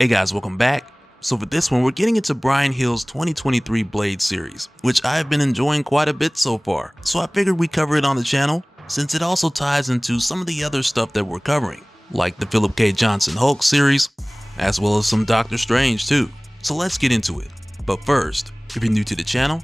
Hey guys, welcome back. So for this one, we're getting into Bryan Hill's 2023 Blade series, which I've been enjoying quite a bit so far. So I figured we'd cover it on the channel, since it also ties into some of the other stuff that we're covering, like the Philip K. Johnson Hulk series, as well as some Doctor Strange too. So let's get into it. But first, if you're new to the channel,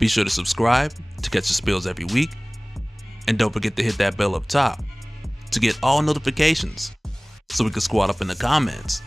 be sure to subscribe to catch the spills every week, and don't forget to hit that bell up top to get all notifications so we can squat up in the comments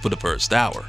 for the first hour.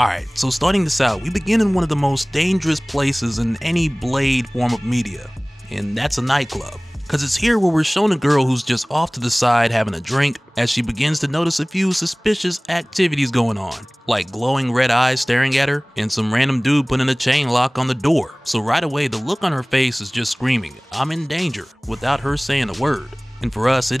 Alright, so starting this out, we begin in one of the most dangerous places in any Blade form of media, and that's a nightclub. Cause it's here where we're shown a girl who's just off to the side having a drink as she begins to notice a few suspicious activities going on, like glowing red eyes staring at her and some random dude putting a chain lock on the door. So right away the look on her face is just screaming, I'm in danger, without her saying a word. And for us, it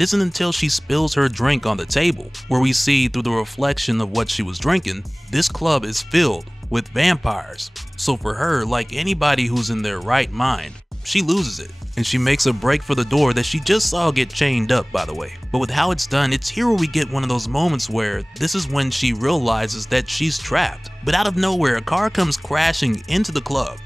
isn't until she spills her drink on the table, where we see through the reflection of what she was drinking, this club is filled with vampires. So for her, like anybody who's in their right mind, she loses it. And she makes a break for the door that she just saw get chained up, by the way. But with how it's done, it's here where we get one of those moments where this is when she realizes that she's trapped. But out of nowhere, a car comes crashing into the club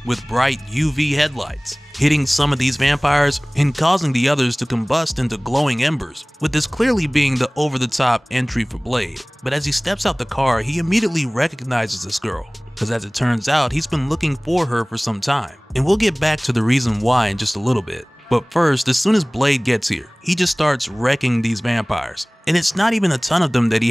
with bright UV headlights hitting some of these vampires and causing the others to combust into glowing embers, with this clearly being the over-the-top entry for Blade. But as he steps out the car, he immediately recognizes this girl, because as it turns out, he's been looking for her for some time. And we'll get back to the reason why in just a little bit. But first, as soon as Blade gets here, he just starts wrecking these vampires. And it's not even a ton of them that he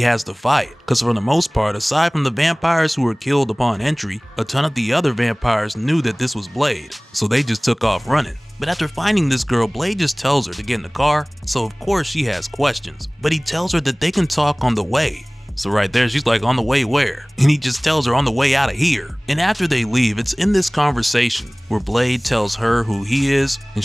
has to fight, because for the most part, aside from the vampires who were killed upon entry, a ton of the other vampires knew that this was Blade, so they just took off running. But after finding this girl, Blade just tells her to get in the car, so of course she has questions. But he tells her that they can talk on the way, so right there, she's like, on the way where? And he just tells her on the way out of here. And after they leave, it's in this conversation where Blade tells her who he is, and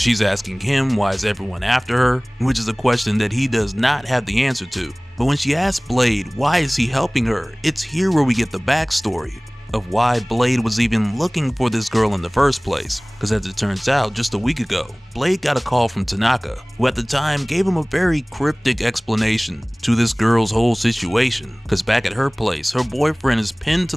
she's asking him why is everyone after her, which is a question that he does not have the answer to. But when she asks Blade why is he helping her, it's here where we get the backstory of why Blade was even looking for this girl in the first place. Because as it turns out, just a week ago, Blade got a call from Tanaka, who at the time gave him a very cryptic explanation to this girl's whole situation. Because back at her place, her boyfriend is pinned to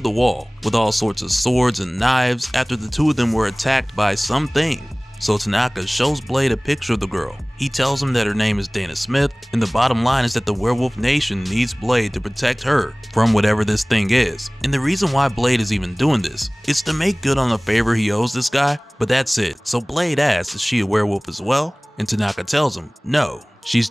the wall with all sorts of swords and knives after the two of them were attacked by something so Tanaka shows Blade a picture of the girl. He tells him that her name is Dana Smith, and the bottom line is that the Werewolf Nation needs Blade to protect her from whatever this thing is. And the reason why Blade is even doing this is to make good on the favor he owes this guy, but that's it. So Blade asks, is she a werewolf as well? And Tanaka tells him, no, she's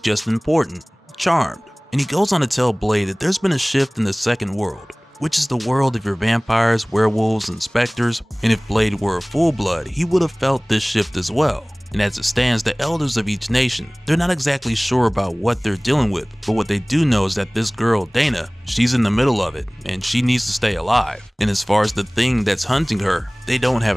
just important, charmed. And he goes on to tell Blade that there's been a shift in the second world, which is the world of your vampires, werewolves, and specters, and if Blade were a full blood, he would have felt this shift as well. And as it stands, the elders of each nation, they're not exactly sure about what they're dealing with, but what they do know is that this girl, Dana, she's in the middle of it, and she needs to stay alive. And as far as the thing that's hunting her, they don't have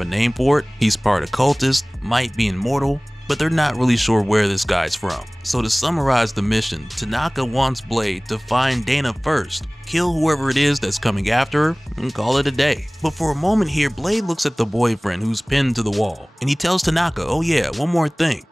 a name for it. He's part occultist, might be immortal, but they're not really sure where this guy's from. So to summarize the mission, Tanaka wants Blade to find Dana first, kill whoever it is that's coming after her, and call it a day. But for a moment here, Blade looks at the boyfriend who's pinned to the wall, and he tells Tanaka, oh yeah, one more thing.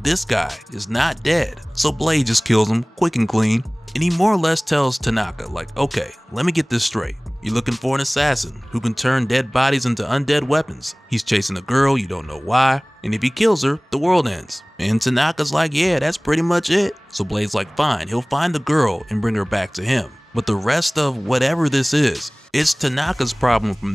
This guy is not dead. So Blade just kills him quick and clean, and he more or less tells Tanaka like, okay, let me get this straight. You're looking for an assassin who can turn dead bodies into undead weapons. He's chasing a girl, you don't know why, and if he kills her, the world ends. And Tanaka's like, yeah, that's pretty much it. So Blade's like, fine, he'll find the girl and bring her back to him. But the rest of whatever this is, it's Tanaka's problem from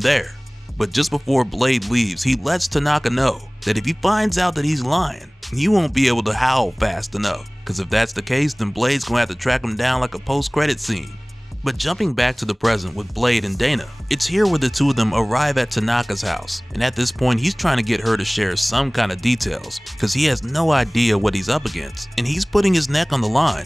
there. But just before Blade leaves, he lets Tanaka know that if he finds out that he's lying, he won't be able to howl fast enough. Cause if that's the case, then Blade's gonna have to track him down like a post-credit scene. But jumping back to the present with Blade and Dana, it's here where the two of them arrive at Tanaka's house, and at this point he's trying to get her to share some kind of details, cause he has no idea what he's up against, and he's putting his neck on the line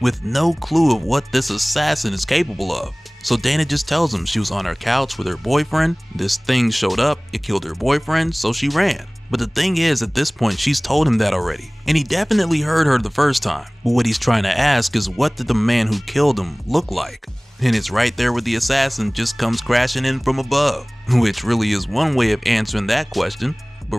with no clue of what this assassin is capable of. So Dana just tells him she was on her couch with her boyfriend, this thing showed up, it killed her boyfriend, so she ran. But the thing is, at this point, she's told him that already, and he definitely heard her the first time. But what he's trying to ask is what did the man who killed him look like? and it's right there where the assassin just comes crashing in from above, which really is one way of answering that question. But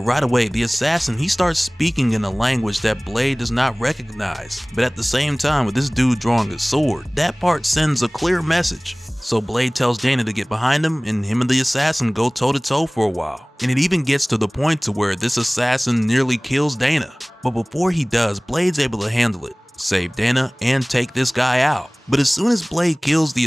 right away, the assassin, he starts speaking in a language that Blade does not recognize. But at the same time, with this dude drawing a sword, that part sends a clear message. So Blade tells Dana to get behind him and him and the assassin go toe to toe for a while. And it even gets to the point to where this assassin nearly kills Dana. But before he does, Blade's able to handle it, save Dana and take this guy out. But as soon as Blade kills the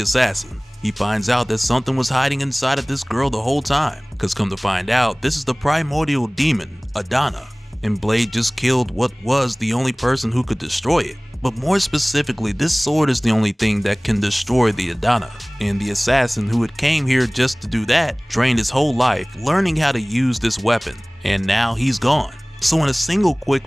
assassin, he finds out that something was hiding inside of this girl the whole time. Cause come to find out, this is the primordial demon, Adana. And Blade just killed what was the only person who could destroy it. But more specifically, this sword is the only thing that can destroy the Adana. And the assassin who had came here just to do that trained his whole life learning how to use this weapon. And now he's gone. So in a single quick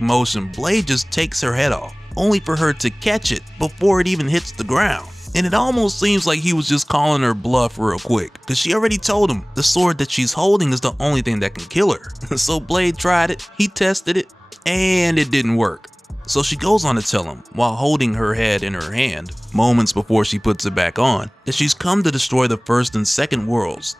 motion, Blade just takes her head off, only for her to catch it before it even hits the ground. And it almost seems like he was just calling her bluff real quick, cause she already told him the sword that she's holding is the only thing that can kill her. so Blade tried it, he tested it, and it didn't work. So she goes on to tell him, while holding her head in her hand, moments before she puts it back on, that she's come to destroy the first and second worlds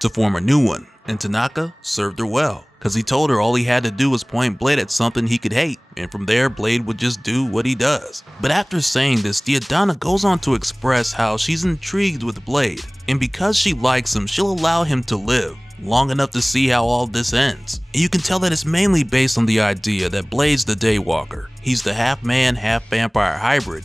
to form a new one. And Tanaka served her well, cause he told her all he had to do was point Blade at something he could hate, and from there Blade would just do what he does. But after saying this, the Adana goes on to express how she's intrigued with Blade, and because she likes him, she'll allow him to live, long enough to see how all this ends. And you can tell that it's mainly based on the idea that Blade's the Daywalker. He's the half man, half vampire hybrid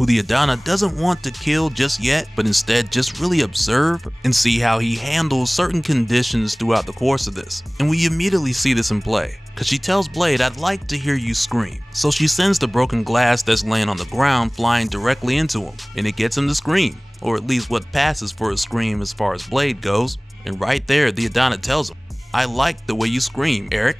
who the Adana doesn't want to kill just yet, but instead just really observe and see how he handles certain conditions throughout the course of this. And we immediately see this in play, cause she tells Blade, I'd like to hear you scream. So she sends the broken glass that's laying on the ground flying directly into him, and it gets him to scream, or at least what passes for a scream as far as Blade goes. And right there, the Adana tells him, I like the way you scream, Eric.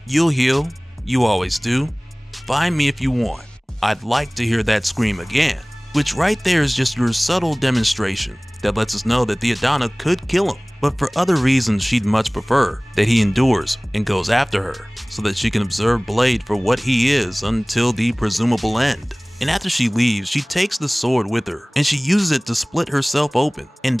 You'll heal, you always do. Find me if you want. I'd like to hear that scream again. Which right there is just your subtle demonstration that lets us know that the Adana could kill him, but for other reasons she'd much prefer that he endures and goes after her so that she can observe Blade for what he is until the presumable end. And after she leaves, she takes the sword with her and she uses it to split herself open and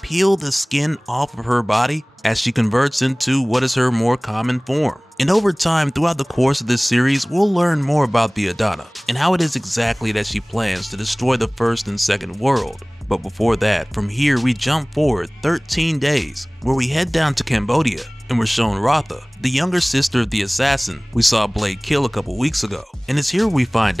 peel the skin off of her body as she converts into what is her more common form. And over time, throughout the course of this series, we'll learn more about the Adana and how it is exactly that she plans to destroy the first and second world. But before that, from here we jump forward 13 days, where we head down to Cambodia and we're shown Rotha, the younger sister of the assassin we saw Blade kill a couple weeks ago. And it's here we find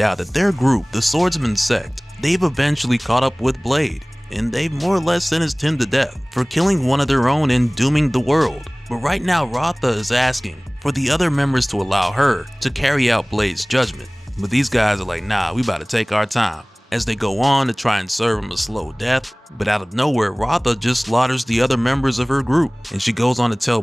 out that their group, the Swordsman Sect, they've eventually caught up with Blade, and they've more or less sentenced him to death for killing one of their own and dooming the world. But right now Rotha is asking for the other members to allow her to carry out Blade's judgment. But these guys are like, nah, we about to take our time. As they go on to try and serve him a slow death, but out of nowhere, Rotha just slaughters the other members of her group, and she goes on to tell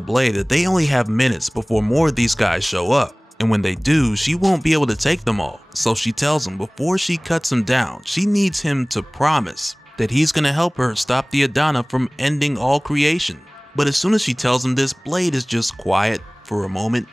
Blade that they only have minutes before more of these guys show up. And when they do, she won't be able to take them all. So she tells him before she cuts him down, she needs him to promise that he's gonna help her stop the Adana from ending all creation. But as soon as she tells him this, Blade is just quiet for a moment.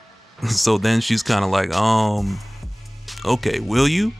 so then she's kind of like, um, okay, will you?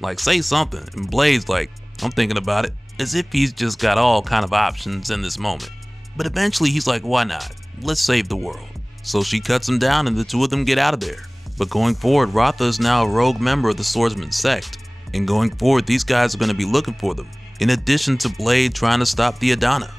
Like, say something. And Blade's like, I'm thinking about it. As if he's just got all kind of options in this moment. But eventually he's like, why not? Let's save the world. So she cuts him down and the two of them get out of there. But going forward, Rotha is now a rogue member of the Swordsman sect. And going forward, these guys are going to be looking for them. In addition to Blade trying to stop the Adana.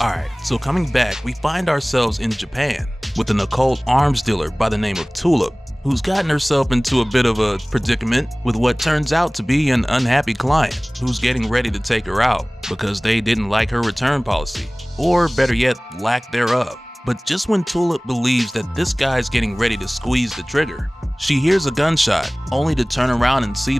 Alright, so coming back, we find ourselves in Japan with an occult arms dealer by the name of Tulip, who's gotten herself into a bit of a predicament with what turns out to be an unhappy client who's getting ready to take her out because they didn't like her return policy, or better yet, lack thereof. But just when Tulip believes that this guy's getting ready to squeeze the trigger, she hears a gunshot, only to turn around and see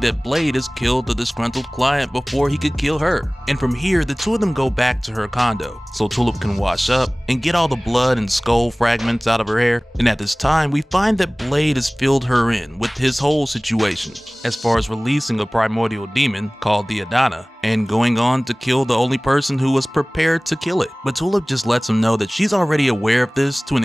that Blade has killed the disgruntled client before he could kill her. And from here, the two of them go back to her condo, so Tulip can wash up and get all the blood and skull fragments out of her hair. And at this time, we find that Blade has filled her in with his whole situation, as far as releasing a primordial demon called the Adana, and going on to kill the only person who was prepared to kill it. But Tulip just lets him know that she's already aware of this to an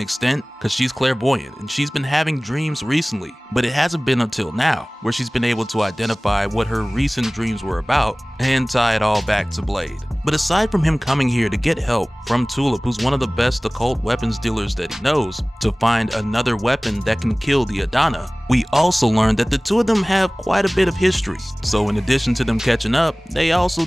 extent because she's clairvoyant and she's been having dreams recently. But it hasn't been until now where she's been able to identify what her recent dreams were about and tie it all back to Blade. But aside from him coming here to get help from Tulip, who's one of the best occult weapons dealers that he knows, to find another weapon that can kill the Adana, we also learned that the two of them have quite a bit of history. So in addition to them catching up, they also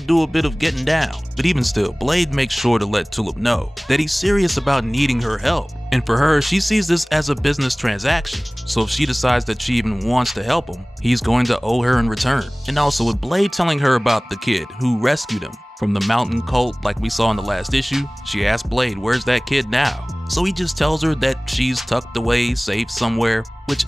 do a bit of getting down. But even still, Blade makes sure to let Tulip know that he's serious about needing her help. And for her, she sees this as a business transaction. So if she decides that she even wants to help him, he's going to owe her in return. And also with Blade telling her about the kid who rescued him, from the mountain cult like we saw in the last issue, she asks Blade where's that kid now? So he just tells her that she's tucked away, safe somewhere, which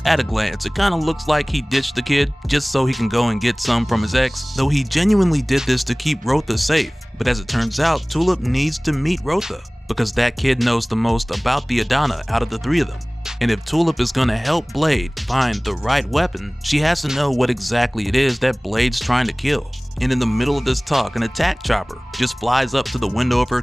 at a glance it kinda looks like he ditched the kid just so he can go and get some from his ex, though he genuinely did this to keep Rotha safe. But as it turns out, Tulip needs to meet Rotha, because that kid knows the most about the Adana out of the three of them. And if Tulip is gonna help Blade find the right weapon, she has to know what exactly it is that Blade's trying to kill and in the middle of this talk, an attack chopper just flies up to the window of her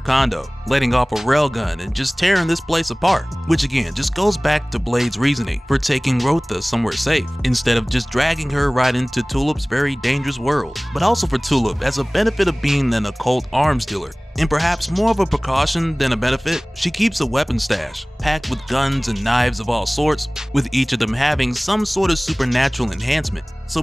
condo, letting off a railgun and just tearing this place apart. Which again, just goes back to Blade's reasoning for taking Rotha somewhere safe, instead of just dragging her right into Tulip's very dangerous world. But also for Tulip, as a benefit of being an occult arms dealer, and perhaps more of a precaution than a benefit, she keeps a weapon stash, packed with guns and knives of all sorts, with each of them having some sort of supernatural enhancement. So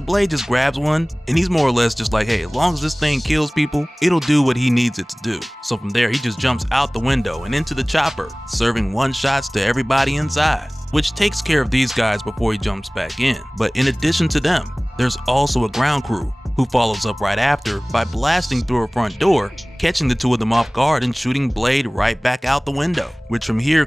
Blade just grabs one, and he's more or less just like, hey, as long as this thing kills people, it'll do what he needs it to do. So from there, he just jumps out the window and into the chopper, serving one shots to everybody inside which takes care of these guys before he jumps back in. But in addition to them, there's also a ground crew who follows up right after by blasting through her front door, catching the two of them off guard and shooting Blade right back out the window, which from here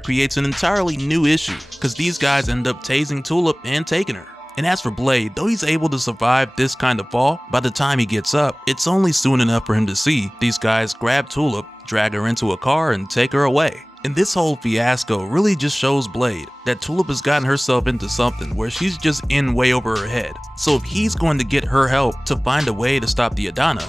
creates an entirely new issue, cause these guys end up tasing Tulip and taking her. And as for Blade, though he's able to survive this kind of fall, by the time he gets up, it's only soon enough for him to see these guys grab Tulip, drag her into a car, and take her away. And this whole fiasco really just shows Blade that Tulip has gotten herself into something where she's just in way over her head. So if he's going to get her help to find a way to stop the Adana,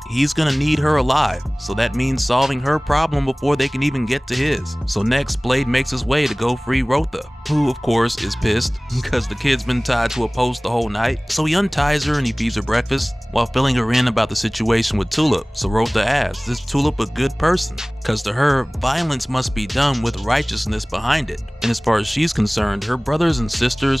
he's gonna need her alive. So that means solving her problem before they can even get to his. So next, Blade makes his way to go free Rotha, who of course is pissed because the kid's been tied to a post the whole night. So he unties her and he feeds her breakfast while filling her in about the situation with Tulip. So Rotha asks, is Tulip a good person? Cause to her, violence must be done with righteousness behind it. And as far as she's concerned, her brothers and sisters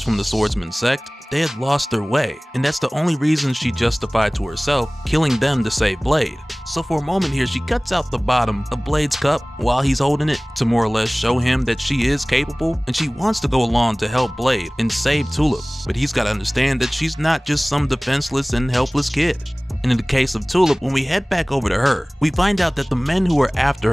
from the swordsman sect they had lost their way, and that's the only reason she justified to herself killing them to save Blade. So for a moment here, she cuts out the bottom of Blade's cup while he's holding it to more or less show him that she is capable and she wants to go along to help Blade and save Tulip. But he's got to understand that she's not just some defenseless and helpless kid. And in the case of Tulip, when we head back over to her, we find out that the men who are after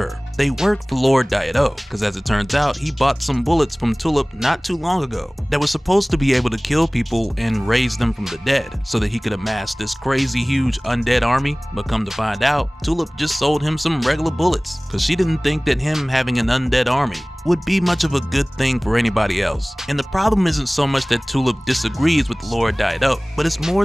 her, they work for Lord Diado, because as it turns out, he bought some bullets from Tulip not too long ago that was supposed to be able to kill people and raise them from the dead, so that he could amass this crazy huge undead army, but come to find out, Tulip just sold him some regular bullets, because she didn't think that him having an undead army would be much of a good thing for anybody else. And the problem isn't so much that Tulip disagrees with Lord Dido, but it's more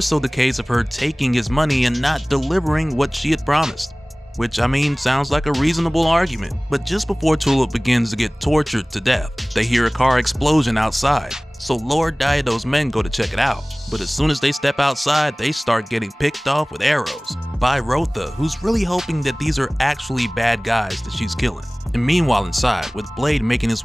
so the case of her taking his money and not delivering what she had promised. Which, I mean, sounds like a reasonable argument. But just before Tulip begins to get tortured to death, they hear a car explosion outside. So Lord Dido's men go to check it out. But as soon as they step outside, they start getting picked off with arrows by Rotha, who's really hoping that these are actually bad guys that she's killing. And meanwhile inside, with Blade making his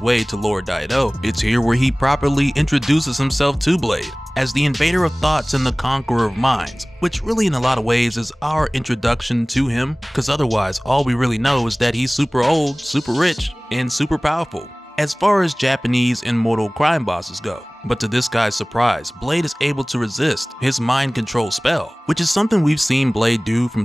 way to Lord Dido, it's here where he properly introduces himself to Blade as the invader of thoughts and the conqueror of minds, which really in a lot of ways is our introduction to him, because otherwise all we really know is that he's super old, super rich, and super powerful as far as Japanese immortal crime bosses go. But to this guy's surprise, Blade is able to resist his mind control spell, which is something we've seen Blade do from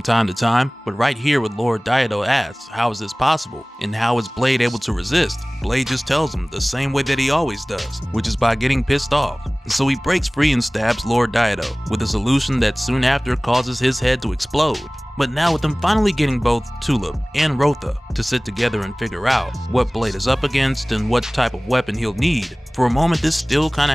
time to time, but right here with Lord Diado asks, how is this possible? And how is Blade able to resist? Blade just tells him the same way that he always does, which is by getting pissed off. So he breaks free and stabs Lord Diado, with a solution that soon after causes his head to explode. But now with them finally getting both Tulip and Rotha to sit together and figure out what Blade is up against and what type of weapon he'll need, for a moment this still kinda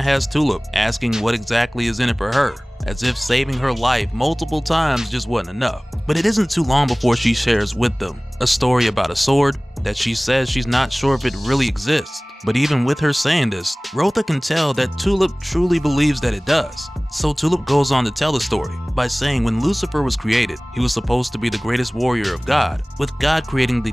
has Tulip asking what exactly is in it for her, as if saving her life multiple times just wasn't enough. But it isn't too long before she shares with them a story about a sword that she says she's not sure if it really exists. But even with her saying this, Rotha can tell that Tulip truly believes that it does. So Tulip goes on to tell the story by saying when Lucifer was created, he was supposed to be the greatest warrior of God, with God creating the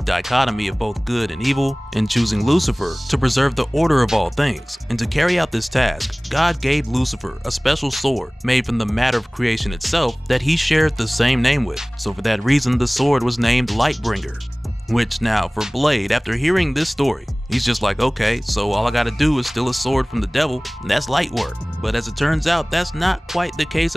dichotomy of both good and evil and choosing Lucifer to preserve the order of all things. And to carry out this task, God gave Lucifer a special sword made from the matter of creation itself that he shared the same name with. So for that reason, the sword was named Lightbringer. Which now, for Blade, after hearing this story, he's just like, okay, so all I gotta do is steal a sword from the devil, and that's light work. But as it turns out, that's not quite the case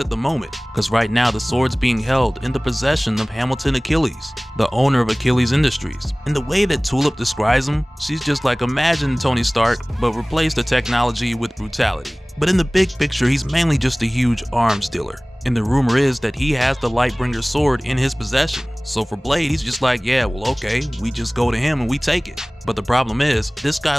at the moment, because right now the sword's being held in the possession of Hamilton Achilles, the owner of Achilles Industries. And the way that Tulip describes him, she's just like, imagine Tony Stark, but replace the technology with brutality. But in the big picture, he's mainly just a huge arms dealer. And the rumor is that he has the Lightbringer sword in his possession. So for Blade, he's just like, yeah, well, okay, we just go to him and we take it. But the problem is, this guy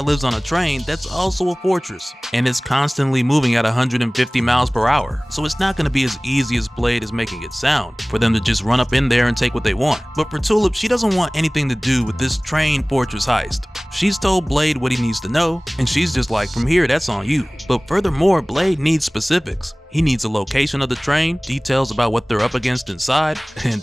lives on a train that's also a fortress, and it's constantly moving at 150 miles per hour. So it's not going to be as easy as Blade is making it sound, for them to just run up in there and take what they want. But for Tulip, she doesn't want anything to do with this train fortress heist. She's told Blade what he needs to know, and she's just like, from here, that's on you. But furthermore, Blade needs specifics. He needs a location of the train, details about what they're up against inside, and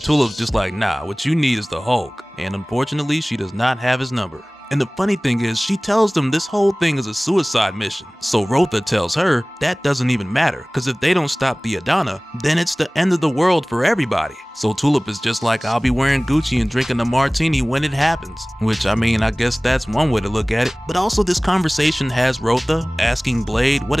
Tulip's just like, nah, what you need is the Hulk. And unfortunately, she does not have his number. And the funny thing is, she tells them this whole thing is a suicide mission. So Rotha tells her that doesn't even matter, because if they don't stop the Adana, then it's the end of the world for everybody. So Tulip is just like, I'll be wearing Gucci and drinking a martini when it happens. Which, I mean, I guess that's one way to look at it. But also this conversation has Rotha asking Blade what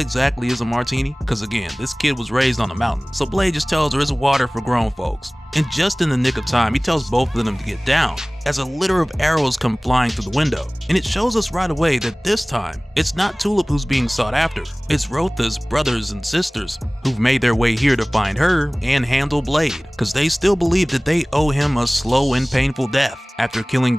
exactly is a martini? Because again, this kid was raised on a mountain. So Blade just tells her it's water for grown folks. And just in the nick of time, he tells both of them to get down as a litter of arrows come flying through the window. And it shows us right away that this time, it's not Tulip who's being sought after. It's Rotha's brothers and sisters who've made their way here to find her and handle Blade, because they still believe that they owe him a slow and painful death after killing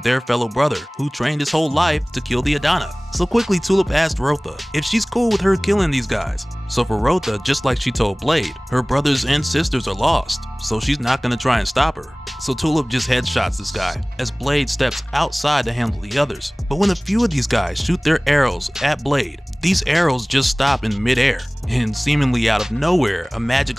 their fellow brother, who trained his whole life to kill the Adana. So quickly Tulip asked Rotha if she's cool with her killing these guys. So for Rotha, just like she told Blade, her brothers and sisters are lost, so she's not gonna try and stop her. So Tulip just headshots this guy, as Blade steps outside to handle the others. But when a few of these guys shoot their arrows at Blade, these arrows just stop in midair, and seemingly out of nowhere, a magic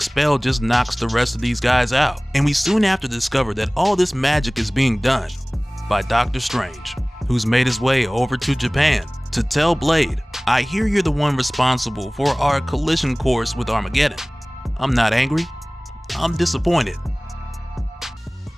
spell just knocks the rest of these guys out. And we soon after discover that all this magic is being done by Doctor Strange, who's made his way over to Japan to tell Blade, I hear you're the one responsible for our collision course with Armageddon. I'm not angry, I'm disappointed.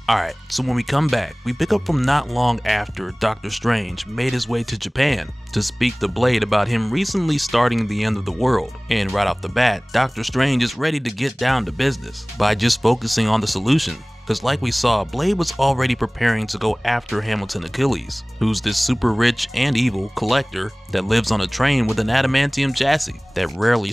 Alright, so when we come back, we pick up from not long after Doctor Strange made his way to Japan to speak to Blade about him recently starting the end of the world. And right off the bat, Doctor Strange is ready to get down to business by just focusing on the solution because like we saw, Blade was already preparing to go after Hamilton Achilles, who's this super rich and evil collector that lives on a train with an adamantium chassis that rarely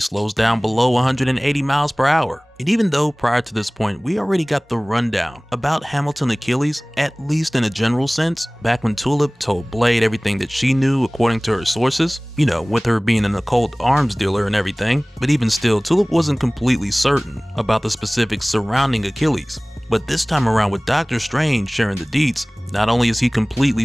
slows down below 180 miles per hour. And even though prior to this point we already got the rundown about Hamilton Achilles, at least in a general sense, back when Tulip told Blade everything that she knew according to her sources, you know, with her being an occult arms dealer and everything, but even still, Tulip wasn't completely certain about the specifics surrounding Achilles. But this time around with Doctor Strange sharing the deets, not only is he completely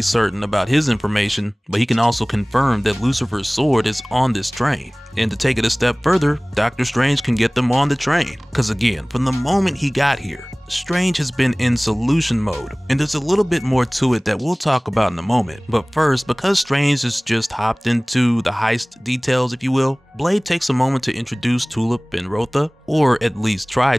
certain about his information, but he can also confirm that Lucifer's sword is on this train. And to take it a step further, Doctor Strange can get them on the train. Cause again, from the moment he got here, Strange has been in solution mode, and there's a little bit more to it that we'll talk about in a moment. But first, because Strange has just hopped into the heist details if you will, Blade takes a moment to introduce Tulip and Rotha, or at least try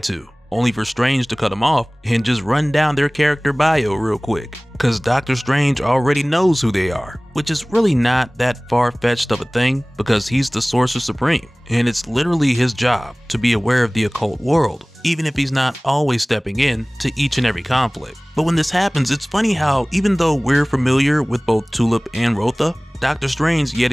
to only for Strange to cut him off and just run down their character bio real quick. Cause Doctor Strange already knows who they are, which is really not that far-fetched of a thing because he's the Sorcerer Supreme, and it's literally his job to be aware of the occult world, even if he's not always stepping in to each and every conflict. But when this happens, it's funny how even though we're familiar with both Tulip and Rotha, Doctor Strange yet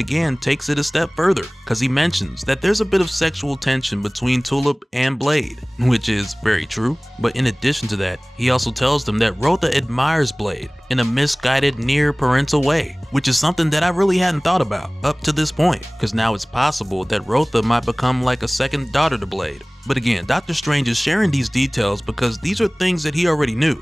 again takes it a step further, because he mentions that there's a bit of sexual tension between Tulip and Blade, which is very true, but in addition to that, he also tells them that Rotha admires Blade in a misguided near parental way, which is something that I really hadn't thought about up to this point, because now it's possible that Rotha might become like a second daughter to Blade, But again, Doctor Strange is sharing these details because these are things that he already knew.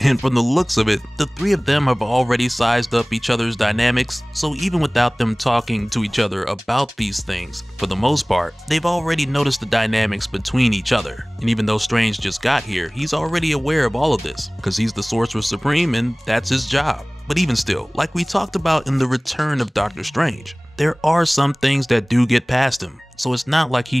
And from the looks of it, the three of them have already sized up each other's dynamics, so even without them talking to each other about these things, for the most part, they've already noticed the dynamics between each other. And even though Strange just got here, he's already aware of all of this, because he's the Sorcerer Supreme and that's his job. But even still, like we talked about in the return of Doctor Strange, there are some things that do get past him, so it's not like he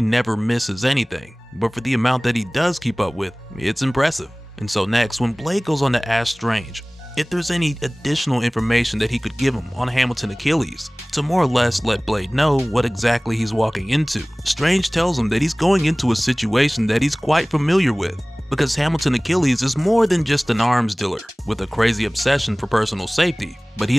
never misses anything. But for the amount that he does keep up with, it's impressive. And so next, when Blade goes on to ask Strange if there's any additional information that he could give him on Hamilton Achilles, to more or less let Blade know what exactly he's walking into. Strange tells him that he's going into a situation that he's quite familiar with, because Hamilton Achilles is more than just an arms dealer with a crazy obsession for personal safety, but he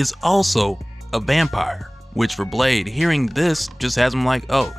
is also a vampire, which for Blade, hearing this just has him like, oh,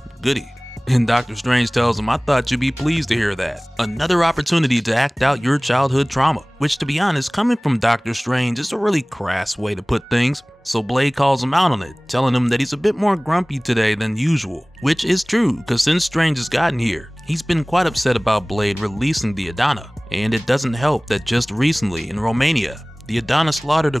goody. And Doctor Strange tells him, I thought you'd be pleased to hear that. Another opportunity to act out your childhood trauma, which to be honest, coming from Doctor Strange is a really crass way to put things. So Blade calls him out on it, telling him that he's a bit more grumpy today than usual, which is true, because since Strange has gotten here, he's been quite upset about Blade releasing the Adana. And it doesn't help that just recently in Romania, the Adana slaughtered a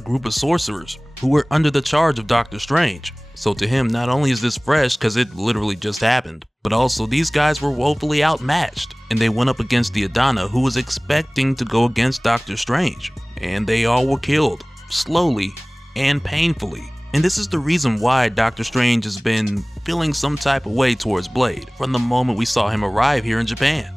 group of sorcerers who were under the charge of Doctor Strange. So to him, not only is this fresh because it literally just happened, but also these guys were woefully outmatched and they went up against the Adana who was expecting to go against Doctor Strange. And they all were killed, slowly and painfully. And this is the reason why Doctor Strange has been feeling some type of way towards Blade from the moment we saw him arrive here in Japan.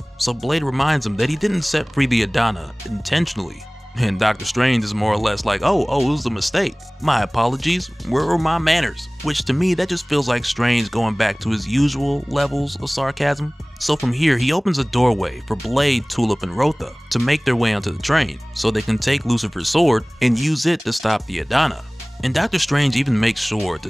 So Blade reminds him that he didn't set free the Adana intentionally. And Doctor Strange is more or less like, oh, oh, it was a mistake. My apologies, where are my manners? Which to me, that just feels like Strange going back to his usual levels of sarcasm. So from here, he opens a doorway for Blade, Tulip, and Rotha to make their way onto the train so they can take Lucifer's sword and use it to stop the Adana. And Doctor Strange even makes sure to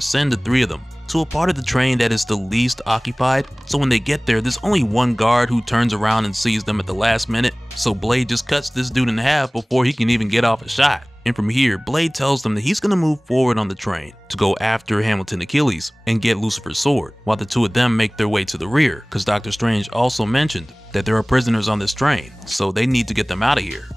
send the three of them to a part of the train that is the least occupied, so when they get there, there's only one guard who turns around and sees them at the last minute, so Blade just cuts this dude in half before he can even get off a shot. And from here, Blade tells them that he's going to move forward on the train to go after Hamilton Achilles and get Lucifer's sword, while the two of them make their way to the rear, because Doctor Strange also mentioned that there are prisoners on this train, so they need to get them out of here.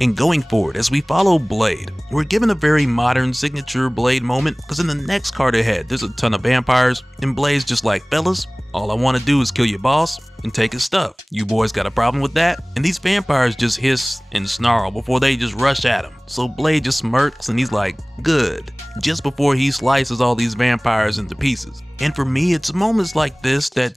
And going forward, as we follow Blade, we're given a very modern signature Blade moment, because in the next card ahead, there's a ton of vampires, and Blade's just like, fellas, all I want to do is kill your boss and take his stuff. You boys got a problem with that? And these vampires just hiss and snarl before they just rush at him. So Blade just smirks and he's like, good, just before he slices all these vampires into pieces. And for me, it's moments like this that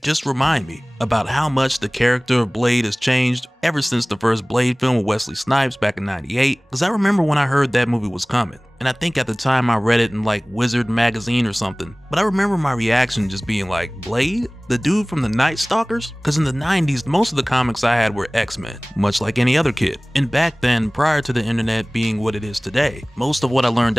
just remind me about how much the character of Blade has changed ever since the first Blade film with Wesley Snipes back in 98. Because I remember when I heard that movie was coming. And I think at the time I read it in like Wizard magazine or something. But I remember my reaction just being like, Blade? The dude from the Night Stalkers? Because in the 90s, most of the comics I had were X-Men, much like any other kid. And back then, prior to the internet being what it is today, most of what I learned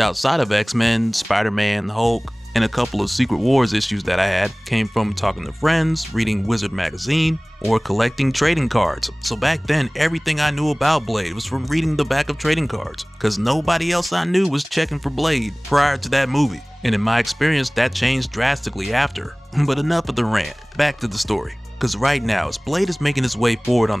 outside of X-Men, Spider-Man, Hulk, and a couple of Secret Wars issues that I had came from talking to friends, reading Wizard magazine, or collecting trading cards. So back then, everything I knew about Blade was from reading the back of trading cards, because nobody else I knew was checking for Blade prior to that movie. And in my experience, that changed drastically after. But enough of the rant, back to the story. Because right now, as Blade is making his way forward on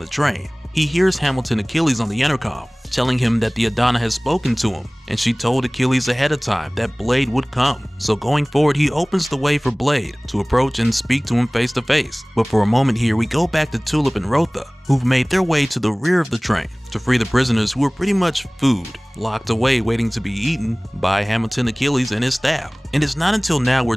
the train, he hears Hamilton Achilles on the intercom, telling him that the Adana has spoken to him, and she told Achilles ahead of time that Blade would come. So going forward, he opens the way for Blade to approach and speak to him face to face. But for a moment here, we go back to Tulip and Rotha, who've made their way to the rear of the train to free the prisoners who are pretty much food, locked away waiting to be eaten by Hamilton Achilles and his staff. And it's not until now where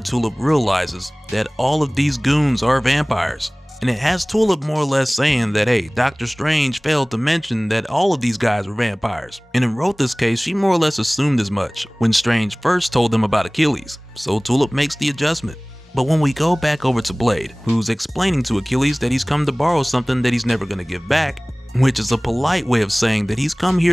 Tulip realizes that all of these goons are vampires, and it has Tulip more or less saying that hey, Doctor Strange failed to mention that all of these guys were vampires. And in Rotha's case, she more or less assumed as much when Strange first told them about Achilles, so Tulip makes the adjustment. But when we go back over to Blade, who's explaining to Achilles that he's come to borrow something that he's never gonna give back, which is a polite way of saying that he's come here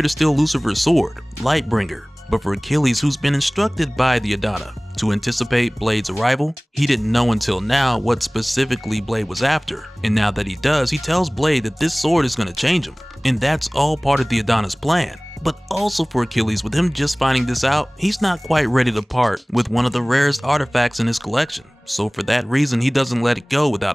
to steal Lucifer's sword, Lightbringer. But for Achilles, who's been instructed by the Adana to anticipate Blade's arrival, he didn't know until now what specifically Blade was after. And now that he does, he tells Blade that this sword is going to change him. And that's all part of the Adana's plan. But also for Achilles, with him just finding this out, he's not quite ready to part with one of the rarest artifacts in his collection. So for that reason, he doesn't let it go without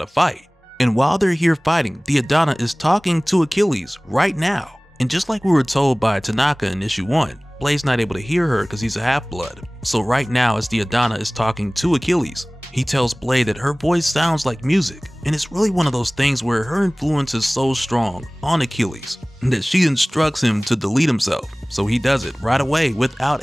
a fight. And while they're here fighting, the Adana is talking to Achilles right now. And just like we were told by Tanaka in issue 1, Blade's not able to hear her because he's a half-blood. So right now as the Adana is talking to Achilles, he tells Blade that her voice sounds like music, and it's really one of those things where her influence is so strong on Achilles that she instructs him to delete himself. So he does it right away without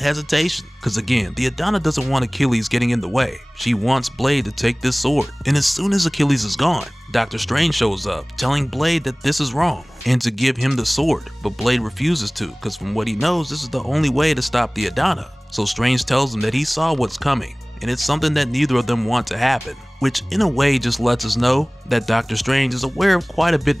hesitation. Cause again, the Adana doesn't want Achilles getting in the way. She wants Blade to take this sword. And as soon as Achilles is gone, Doctor Strange shows up, telling Blade that this is wrong and to give him the sword. But Blade refuses to, cause from what he knows, this is the only way to stop the Adana. So Strange tells him that he saw what's coming and it's something that neither of them want to happen, which in a way just lets us know that Doctor Strange is aware of quite a bit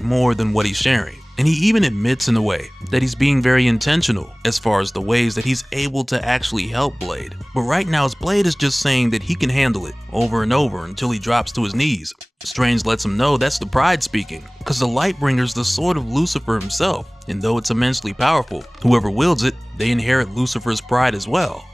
more than what he's sharing. And he even admits in a way that he's being very intentional as far as the ways that he's able to actually help Blade. But right now, Blade is just saying that he can handle it over and over until he drops to his knees. Strange lets him know that's the pride speaking, because the Lightbringer's the sword of Lucifer himself, and though it's immensely powerful, whoever wields it, they inherit Lucifer's pride as well.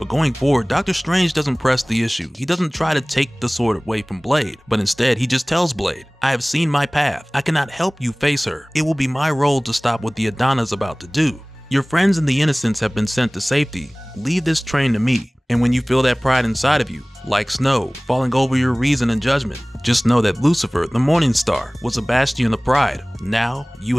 But going forward, Doctor Strange doesn't press the issue. He doesn't try to take the sword away from Blade, but instead he just tells Blade, I have seen my path. I cannot help you face her. It will be my role to stop what the Adana is about to do. Your friends and the Innocents have been sent to safety. Leave this train to me. And when you feel that pride inside of you, like snow, falling over your reason and judgment, just know that Lucifer, the Morning Star, was a bastion of pride. Now you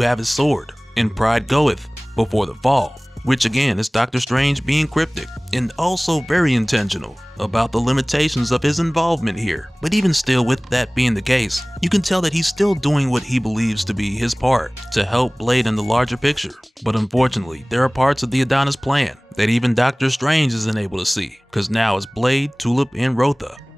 have his sword, and pride goeth before the fall which again is Doctor Strange being cryptic and also very intentional about the limitations of his involvement here. But even still with that being the case, you can tell that he's still doing what he believes to be his part to help Blade in the larger picture. But unfortunately, there are parts of the Adana's plan that even Doctor Strange isn't able to see, because now as Blade, Tulip, and Rotha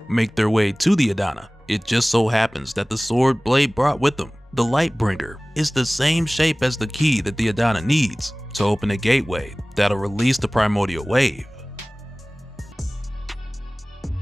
make their way to the Adana, it just so happens that the sword Blade brought with him, the Lightbringer, is the same shape as the key that the Adana needs, to open a gateway that'll release the primordial wave.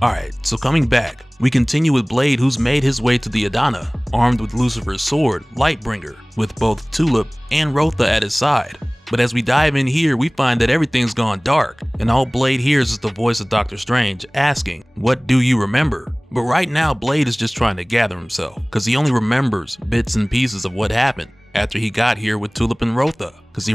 Alright, so coming back, we continue with Blade who's made his way to the Adana, armed with Lucifer's sword, Lightbringer, with both Tulip and Rotha at his side. But as we dive in here, we find that everything's gone dark, and all Blade hears is the voice of Doctor Strange asking, what do you remember? But right now, Blade is just trying to gather himself, because he only remembers bits and pieces of what happened after he got here with Tulip and Rotha, because he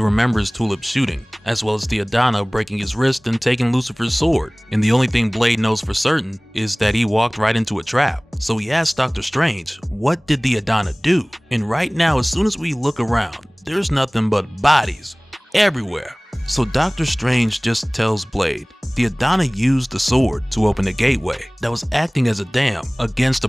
remembers Tulip shooting, as well as the Adana breaking his wrist and taking Lucifer's sword. And the only thing Blade knows for certain is that he walked right into a trap. So he asks Doctor Strange, what did the Adana do? And right now, as soon as we look around, there's nothing but bodies everywhere. So Doctor Strange just tells Blade, the Adana used the sword to open a gateway that was acting as a dam against the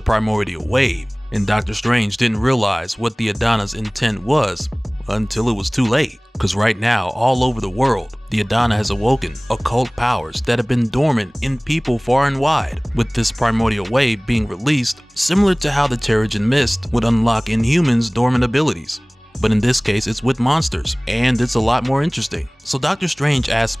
primordial wave and Doctor Strange didn't realize what the Adana's intent was until it was too late. Cause right now, all over the world, the Adana has awoken occult powers that have been dormant in people far and wide, with this primordial wave being released, similar to how the Terrigen Mist would unlock Inhumans' dormant abilities. But in this case, it's with monsters, and it's a lot more interesting. So Doctor Strange asks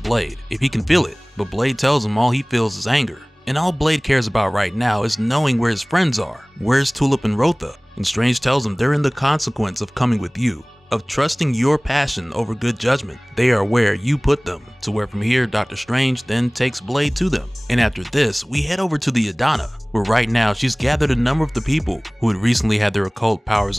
Blade if he can feel it, but Blade tells him all he feels is anger. And all Blade cares about right now is knowing where his friends are. Where's Tulip and Rotha? And Strange tells him they're in the consequence of coming with you, of trusting your passion over good judgment. They are where you put them, to where from here Doctor Strange then takes Blade to them. And after this, we head over to the Adana, where right now she's gathered a number of the people who had recently had their occult powers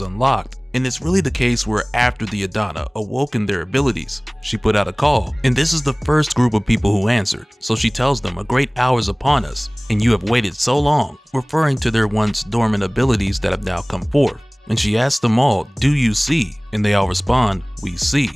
unlocked and it's really the case where after the Adana awoken their abilities, she put out a call, and this is the first group of people who answered. So she tells them a great hour is upon us, and you have waited so long, referring to their once dormant abilities that have now come forth. And she asks them all, do you see? And they all respond, we see.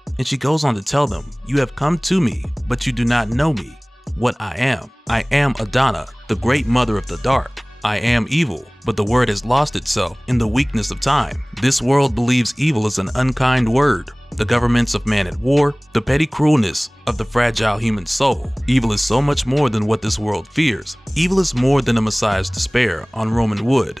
And she goes on to tell them, you have come to me, but you do not know me, what I am. I am Adana, the great mother of the dark. I am evil, but the word has lost itself in the weakness of time. This world believes evil is an unkind word. The governments of man at war, the petty cruelness of the fragile human soul. Evil is so much more than what this world fears. Evil is more than a messiah's despair on Roman wood.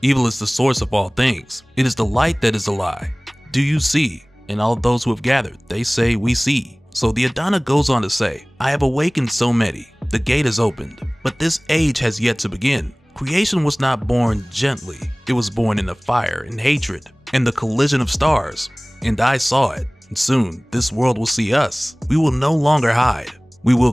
Evil is the source of all things. It is the light that is a lie. Do you see? And all those who have gathered, they say, we see. So the Adana goes on to say, I have awakened so many. The gate is opened, but this age has yet to begin. Creation was not born gently, it was born in the fire and hatred, and the collision of stars. And I saw it, and soon this world will see us. We will no longer hide, we will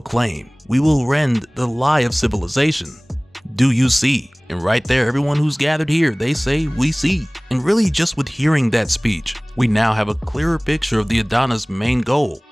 claim, we will rend the lie of civilization. Do you see? And right there, everyone who's gathered here, they say, we see. And really just with hearing that speech, we now have a clearer picture of the Adana's main goal.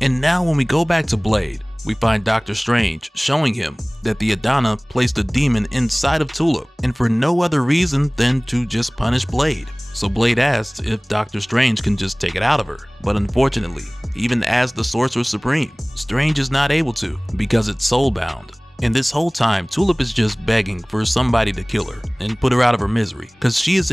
And now when we go back to Blade, we find Doctor Strange showing him that the Adana placed a demon inside of Tulip, and for no other reason than to just punish Blade. So Blade asks if Doctor Strange can just take it out of her, but unfortunately, even as the Sorcerer Supreme, Strange is not able to because it's soulbound. And this whole time, Tulip is just begging for somebody to kill her and put her out of her misery, because she is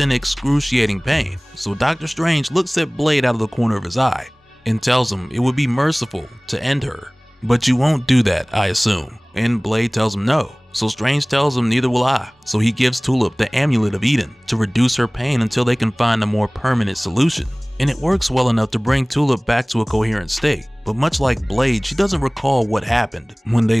in excruciating pain. So Doctor Strange looks at Blade out of the corner of his eye and tells him it would be merciful to end her. But you won't do that, I assume. And Blade tells him no. So Strange tells him neither will I. So he gives Tulip the Amulet of Eden to reduce her pain until they can find a more permanent solution. And it works well enough to bring Tulip back to a coherent state. But much like Blade, she doesn't recall what happened when they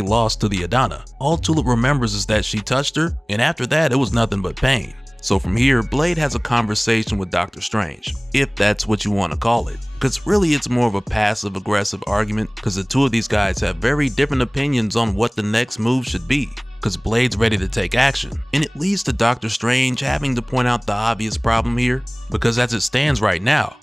lost to the Adana. All Tulip remembers is that she touched her, and after that it was nothing but pain. So from here, Blade has a conversation with Doctor Strange, if that's what you want to call it. Because really it's more of a passive aggressive argument because the two of these guys have very different opinions on what the next move should be because Blade's ready to take action. And it leads to Doctor Strange having to point out the obvious problem here, because as it stands right now,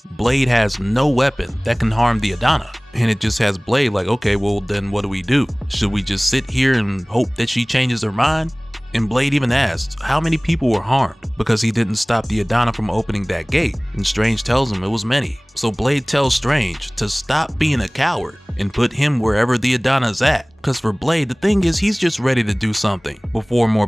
Blade has no weapon that can harm the Adana. And it just has Blade like, okay, well then what do we do? Should we just sit here and hope that she changes her mind? And Blade even asked how many people were harmed because he didn't stop the Adana from opening that gate, and Strange tells him it was many. So Blade tells Strange to stop being a coward and put him wherever the Adana's at. Cause for Blade, the thing is he's just ready to do something before more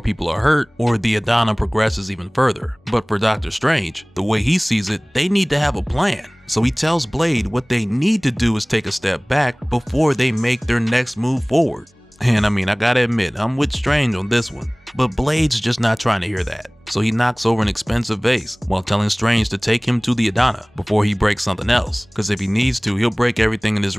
people are hurt or the Adana progresses even further. But for Doctor Strange, the way he sees it, they need to have a plan. So he tells Blade what they need to do is take a step back before they make their next move forward. And I mean, I gotta admit, I'm with Strange on this one. But Blade's just not trying to hear that. So he knocks over an expensive vase while telling Strange to take him to the Adana before he breaks something else. Cause if he needs to, he'll break everything in his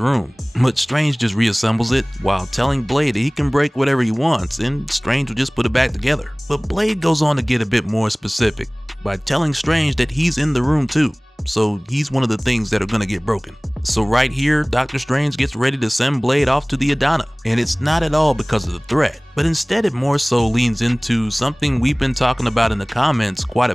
room. But Strange just reassembles it while telling Blade that he can break whatever he wants and Strange will just put it back together. But Blade goes on to get a bit more specific by telling Strange that he's in the room too so he's one of the things that are gonna get broken. So right here, Doctor Strange gets ready to send Blade off to the Adana, and it's not at all because of the threat, but instead it more so leans into something we've been talking about in the comments quite a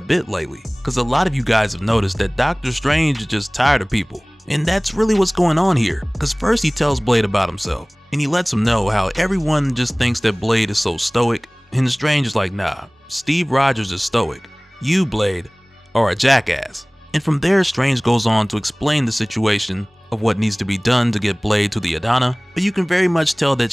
bit lately, because a lot of you guys have noticed that Doctor Strange is just tired of people. And that's really what's going on here, because first he tells Blade about himself, and he lets him know how everyone just thinks that Blade is so stoic, and Strange is like, nah, Steve Rogers is stoic. You, Blade, are a jackass. And from there, Strange goes on to explain the situation of what needs to be done to get Blade to the Adana, but you can very much tell that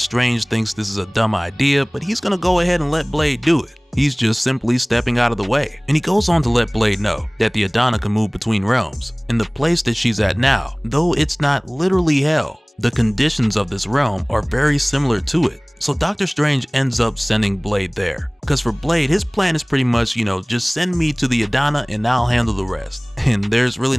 Strange thinks this is a dumb idea, but he's gonna go ahead and let Blade do it. He's just simply stepping out of the way. And he goes on to let Blade know that the Adana can move between realms, and the place that she's at now, though it's not literally hell, the conditions of this realm are very similar to it. So Doctor Strange ends up sending Blade there. Because for Blade, his plan is pretty much, you know, just send me to the Adana and I'll handle the rest. And there's really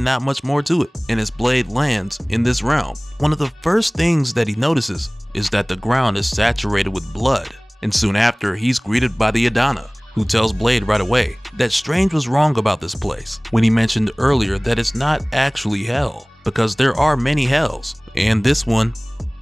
not much more to it. And as Blade lands in this realm, one of the first things that he notices is that the ground is saturated with blood. And soon after, he's greeted by the Adana, who tells Blade right away that Strange was wrong about this place when he mentioned earlier that it's not actually hell, because there are many hells, and this one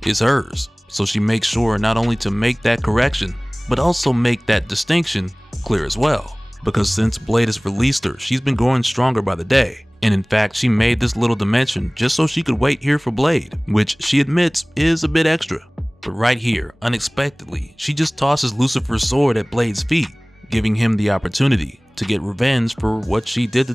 is hers. So she makes sure not only to make that correction, but also make that distinction clear as well. Because since Blade has released her, she's been growing stronger by the day. And in fact, she made this little dimension just so she could wait here for Blade, which she admits is a bit extra. But right here, unexpectedly, she just tosses Lucifer's sword at Blade's feet, giving him the opportunity to get revenge for what she did to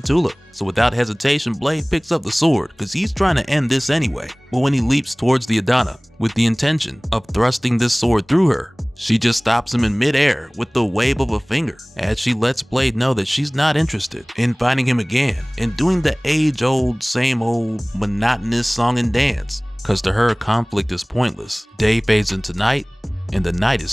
Tulip. So without hesitation, Blade picks up the sword because he's trying to end this anyway. But when he leaps towards the Adana with the intention of thrusting this sword through her, she just stops him in midair with the wave of a finger as she lets Blade know that she's not interested in finding him again and doing the age old, same old, monotonous song and dance. Cause to her, conflict is pointless. Day fades into night and the night is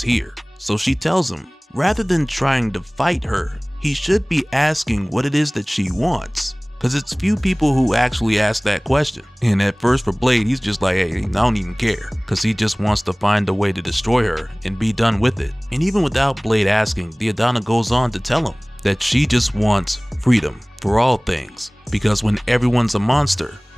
here. So she tells him, rather than trying to fight her, he should be asking what it is that she wants. Cause it's few people who actually ask that question. And at first for Blade, he's just like, hey, I don't even care. Cause he just wants to find a way to destroy her and be done with it. And even without Blade asking, the Adana goes on to tell him that she just wants freedom for all things. Because when everyone's a monster,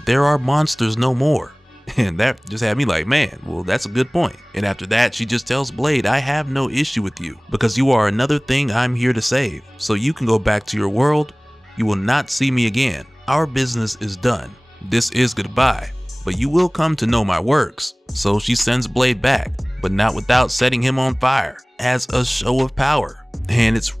there are monsters no more. And that just had me like, man, well, that's a good point. And after that, she just tells Blade, I have no issue with you because you are another thing I'm here to save. So you can go back to your world. You will not see me again. Our business is done. This is goodbye. But you will come to know my works. So she sends Blade back, but not without setting him on fire as a show of power. And it's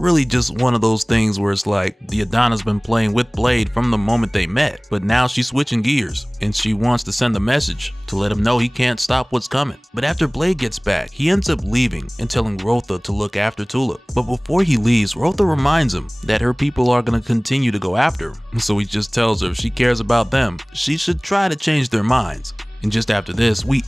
really just one of those things where it's like the Adana's been playing with Blade from the moment they met, but now she's switching gears and she wants to send a message to let him know he can't stop what's coming. But after Blade gets back, he ends up leaving and telling Rotha to look after Tulip. But before he leaves, Rotha reminds him that her people are going to continue to go after him. So he just tells her if she cares about them, she should try to change their minds. And just after this, we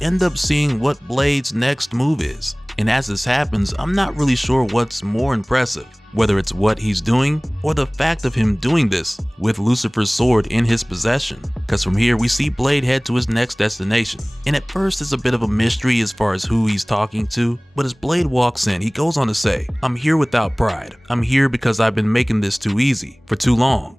end up seeing what Blade's next move is. And as this happens, I'm not really sure what's more impressive, whether it's what he's doing or the fact of him doing this with Lucifer's sword in his possession. Cause from here we see Blade head to his next destination. And at first it's a bit of a mystery as far as who he's talking to, but as Blade walks in, he goes on to say, I'm here without pride. I'm here because I've been making this too easy for too long.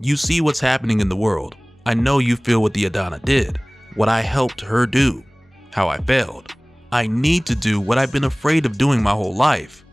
You see what's happening in the world. I know you feel what the Adana did, what I helped her do, how I failed. I need to do what I've been afraid of doing my whole life.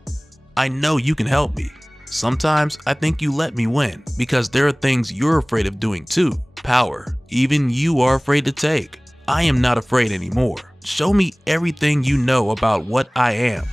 I know you can help me. Sometimes I think you let me win because there are things you're afraid of doing too. Power, even you are afraid to take. I am not afraid anymore. Show me everything you know about what I am.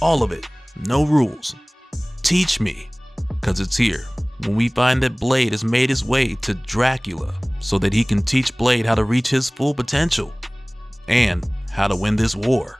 All of it. No rules. Teach me. Cause it's here. When we find that Blade has made his way to Dracula so that he can teach Blade how to reach his full potential and how to win this war.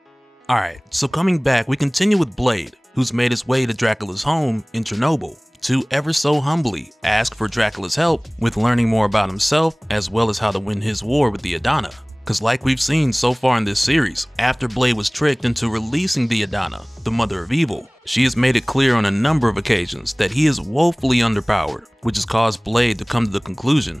Alright, so coming back, we continue with Blade, who's made his way to Dracula's home in Chernobyl to ever so humbly ask for Dracula's help with learning more about himself as well as how to win his war with the Adana. Cause like we've seen so far in this series, after Blade was tricked into releasing the Adana, the mother of evil, she has made it clear on a number of occasions that he is woefully underpowered, which has caused Blade to come to the conclusion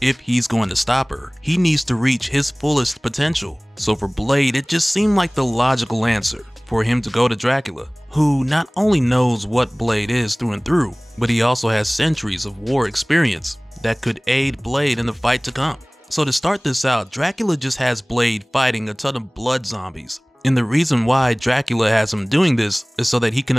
if he's going to stop her, he needs to reach his fullest potential. So for Blade, it just seemed like the logical answer for him to go to Dracula, who not only knows what Blade is through and through, but he also has centuries of war experience that could aid Blade in the fight to come. So to start this out, Dracula just has Blade fighting a ton of blood zombies and the reason why Dracula has him doing this is so that he can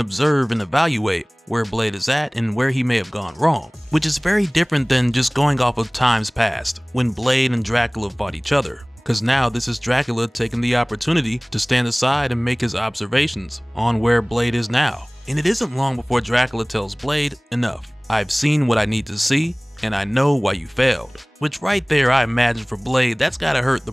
observe and evaluate where Blade is at and where he may have gone wrong, which is very different than just going off of times past when Blade and Dracula fought each other. Cause now this is Dracula taking the opportunity to stand aside and make his observations on where Blade is now. And it isn't long before Dracula tells Blade, enough, I've seen what I need to see, and I know why you failed. Which right there, I imagine for Blade, that's gotta hurt the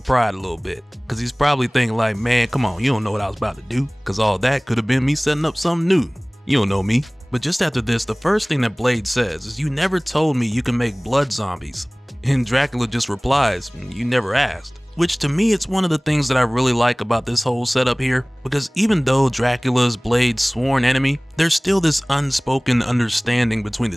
pride a little bit. Cause he's probably thinking like, man, come on, you don't know what I was about to do. Cause all that could have been me setting up something new. You don't know me. But just after this, the first thing that Blade says is, you never told me you can make blood zombies. And Dracula just replies, you never asked which to me it's one of the things that I really like about this whole setup here, because even though Dracula's Blade's sworn enemy, there's still this unspoken understanding between the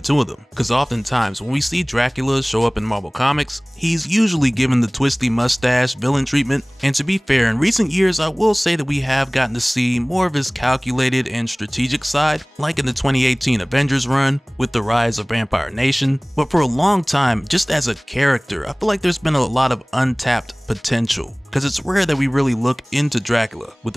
two of them. Because oftentimes when we see Dracula show up in Marvel Comics, he's usually given the twisty mustache villain treatment, and to be fair, in recent years I will say that we have gotten to see more of his calculated and strategic side, like in the 2018 Avengers run with the rise of Vampire Nation, but for a long time, just as a character, I feel like there's been a lot of untapped potential because it's rare that we really look into Dracula with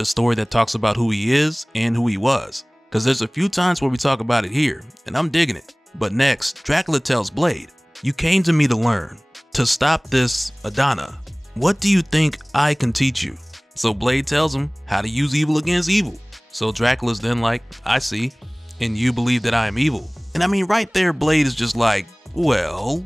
a story that talks about who he is and who he was. Because there's a few times where we talk about it here, and I'm digging it. But next, Dracula tells Blade, You came to me to learn, to stop this Adana. What do you think I can teach you? So Blade tells him how to use evil against evil. So Dracula's then like, I see, and you believe that I am evil. And I mean, right there, Blade is just like, well,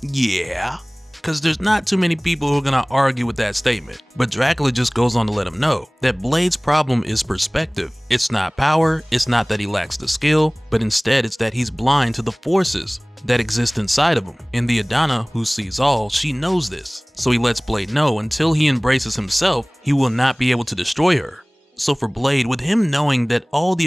yeah because there's not too many people who are gonna argue with that statement. But Dracula just goes on to let him know that Blade's problem is perspective. It's not power, it's not that he lacks the skill, but instead it's that he's blind to the forces that exist inside of him. And the Adana, who sees all, she knows this. So he lets Blade know until he embraces himself, he will not be able to destroy her. So for Blade, with him knowing that all the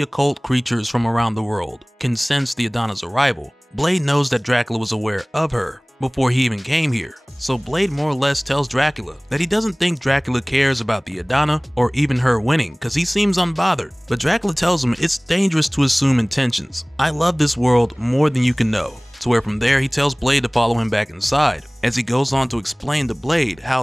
occult creatures from around the world can sense the Adana's arrival, Blade knows that Dracula was aware of her before he even came here. So Blade more or less tells Dracula that he doesn't think Dracula cares about the Adana or even her winning because he seems unbothered. But Dracula tells him it's dangerous to assume intentions. I love this world more than you can know. to where from there he tells Blade to follow him back inside, as he goes on to explain to Blade how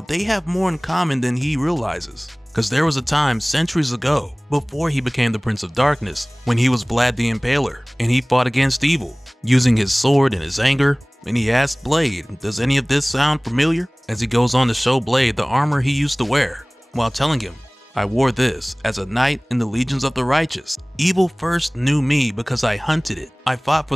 they have more in common than he realizes. Cause there was a time centuries ago, before he became the Prince of Darkness, when he was Vlad the Impaler, and he fought against evil, using his sword and his anger, and he asks Blade, does any of this sound familiar? As he goes on to show Blade the armor he used to wear, while telling him, I wore this as a knight in the legions of the righteous. Evil first knew me because I hunted it. I fought for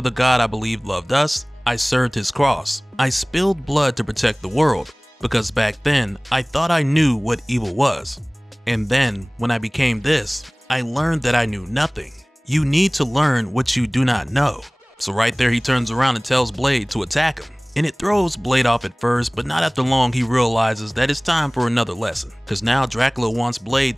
the God I believed loved us. I served his cross. I spilled blood to protect the world because back then I thought I knew what evil was. And then when I became this, I learned that I knew nothing. You need to learn what you do not know. So right there he turns around and tells Blade to attack him. And it throws Blade off at first, but not after long he realizes that it's time for another lesson. Cause now Dracula wants Blade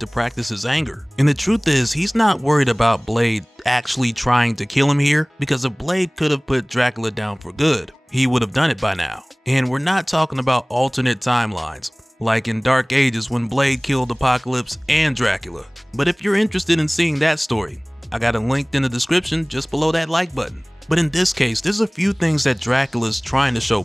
to practice his anger. And the truth is, he's not worried about Blade actually trying to kill him here, because if Blade could have put Dracula down for good, he would have done it by now. And we're not talking about alternate timelines, like in Dark Ages when Blade killed Apocalypse and Dracula. But if you're interested in seeing that story, I got it linked in the description just below that like button. But in this case, there's a few things that Dracula's trying to show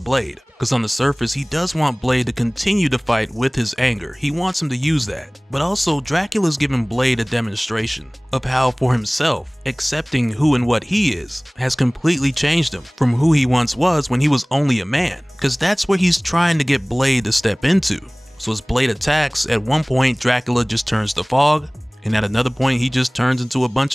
Blade. Because on the surface, he does want Blade to continue to fight with his anger. He wants him to use that. But also, Dracula's giving Blade a demonstration of how for himself, accepting who and what he is has completely changed him from who he once was when he was only a man. Because that's where he's trying to get Blade to step into. So as Blade attacks, at one point Dracula just turns to fog, and at another point he just turns into a bunch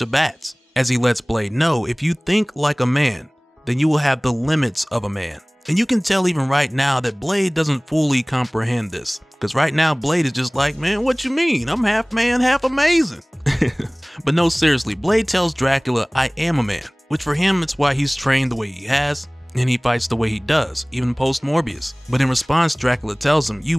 of bats as he lets Blade know if you think like a man, then you will have the limits of a man. And you can tell even right now that Blade doesn't fully comprehend this. Because right now Blade is just like, man, what you mean? I'm half man, half amazing. but no, seriously, Blade tells Dracula, I am a man. Which for him, it's why he's trained the way he has, and he fights the way he does, even post Morbius. But in response, Dracula tells him, you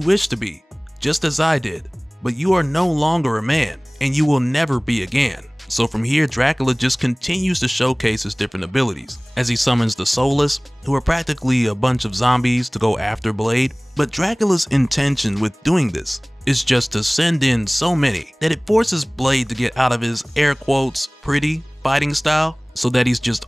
wish to be, just as I did, but you are no longer a man, and you will never be again. So from here, Dracula just continues to showcase his different abilities, as he summons the Soulless, who are practically a bunch of zombies to go after Blade. But Dracula's intention with doing this is just to send in so many that it forces Blade to get out of his air quotes pretty fighting style so that he's just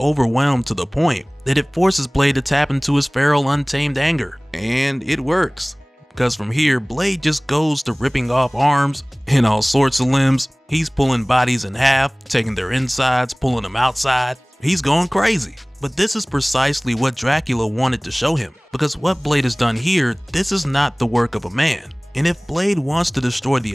overwhelmed to the point that it forces Blade to tap into his feral untamed anger. And it works because from here, Blade just goes to ripping off arms and all sorts of limbs. He's pulling bodies in half, taking their insides, pulling them outside. He's going crazy. But this is precisely what Dracula wanted to show him, because what Blade has done here, this is not the work of a man. And if Blade wants to destroy the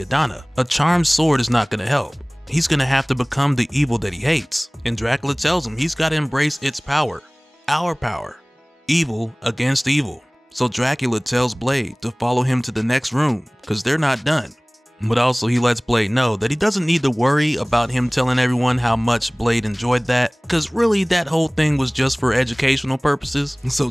Adana, a charmed sword is not going to help. He's going to have to become the evil that he hates. And Dracula tells him he's got to embrace its power. Our power. Evil against evil. So Dracula tells Blade to follow him to the next room, cause they're not done. But also he lets Blade know that he doesn't need to worry about him telling everyone how much Blade enjoyed that, cause really that whole thing was just for educational purposes. So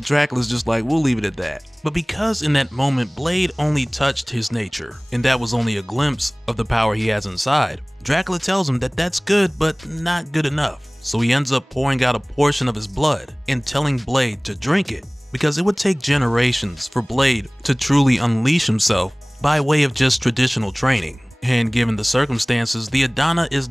Dracula's just like, we'll leave it at that. But because in that moment Blade only touched his nature, and that was only a glimpse of the power he has inside, Dracula tells him that that's good but not good enough. So he ends up pouring out a portion of his blood and telling Blade to drink it because it would take generations for Blade to truly unleash himself by way of just traditional training. And given the circumstances, the Adana is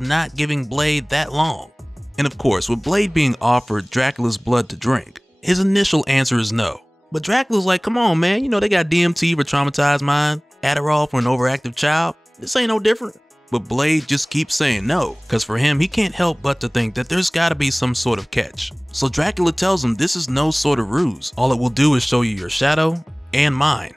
not giving Blade that long. And of course, with Blade being offered Dracula's blood to drink, his initial answer is no. But Dracula's like, come on man, you know they got DMT for traumatized mind, Adderall for an overactive child, this ain't no different. But Blade just keeps saying no, cause for him, he can't help but to think that there's gotta be some sort of catch. So Dracula tells him this is no sort of ruse. All it will do is show you your shadow and mine.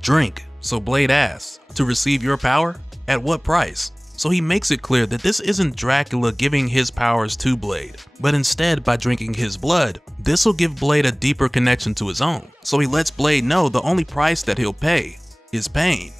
Drink. So Blade asks, to receive your power? At what price? So he makes it clear that this isn't Dracula giving his powers to Blade, but instead by drinking his blood, this will give Blade a deeper connection to his own. So he lets Blade know the only price that he'll pay is pain.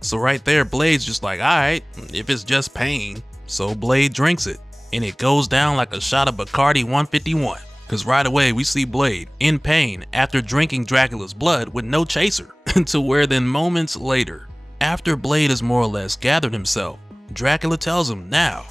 So right there, Blade's just like, alright, if it's just pain. So Blade drinks it, and it goes down like a shot of Bacardi 151. Cause right away we see Blade in pain after drinking Dracula's blood with no chaser, to where then moments later, after Blade has more or less gathered himself, Dracula tells him, now,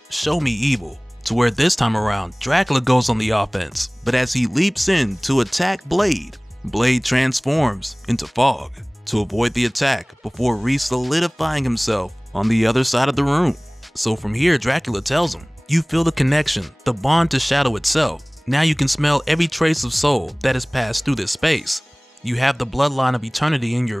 show me evil. To where this time around, Dracula goes on the offense, but as he leaps in to attack Blade, Blade transforms into fog to avoid the attack before re-solidifying himself on the other side of the room. So from here, Dracula tells him, you feel the connection, the bond to Shadow itself, Now you can smell every trace of soul that has passed through this space. You have the bloodline of eternity in your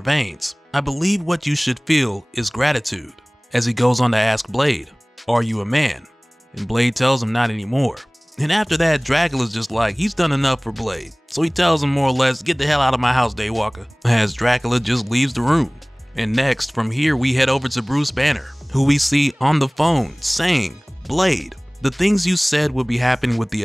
veins. I believe what you should feel is gratitude. As he goes on to ask Blade, Are you a man? And Blade tells him not anymore. And after that, Dracula's just like, he's done enough for Blade. So he tells him more or less, get the hell out of my house, Daywalker, as Dracula just leaves the room. And next, from here, we head over to Bruce Banner, who we see on the phone saying, Blade, the things you said would be happening with the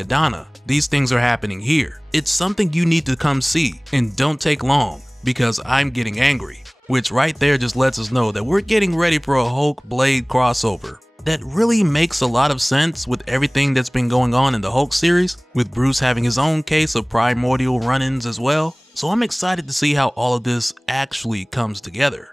Adana, these things are happening here. It's something you need to come see, and don't take long, because I'm getting angry. Which right there just lets us know that we're getting ready for a Hulk Blade crossover that really makes a lot of sense with everything that's been going on in the Hulk series, with Bruce having his own case of primordial run-ins as well. So I'm excited to see how all of this actually comes together.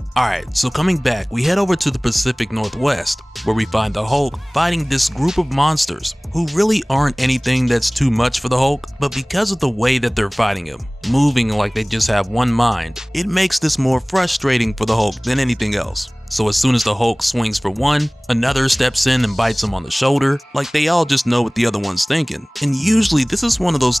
Alright, so coming back, we head over to the Pacific Northwest, where we find the Hulk fighting this group of monsters who really aren't anything that's too much for the Hulk, but because of the way that they're fighting him, moving like they just have one mind, it makes this more frustrating for the Hulk than anything else. So as soon as the Hulk swings for one, another steps in and bites him on the shoulder, like they all just know what the other one's thinking. And usually this is one of those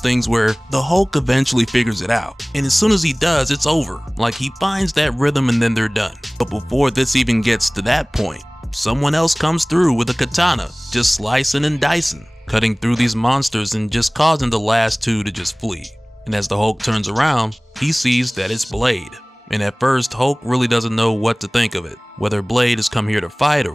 things where the Hulk eventually figures it out. And as soon as he does, it's over. Like he finds that rhythm and then they're done. But before this even gets to that point, someone else comes through with a katana, just slicing and dicing, cutting through these monsters and just causing the last two to just flee. And as the Hulk turns around, he sees that it's Blade. And at first, Hulk really doesn't know what to think of it, whether Blade has come here to fight or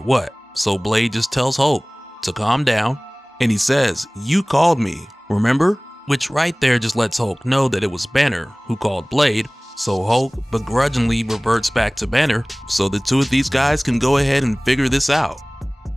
what. So Blade just tells Hulk to calm down, and he says, you called me, remember? Which right there just lets Hulk know that it was Banner who called Blade, so Hulk begrudgingly reverts back to Banner so the two of these guys can go ahead and figure this out.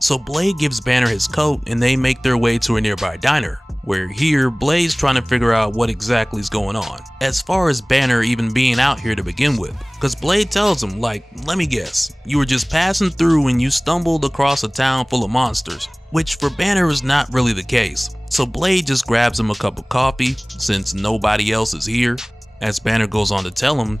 So Blade gives Banner his coat and they make their way to a nearby diner, where here Blade's trying to figure out what exactly is going on, as far as Banner even being out here to begin with. Cause Blade tells him like, let me guess, you were just passing through and you stumbled across a town full of monsters, which for Banner is not really the case. So Blade just grabs him a cup of coffee, since nobody else is here, as Banner goes on to tell him,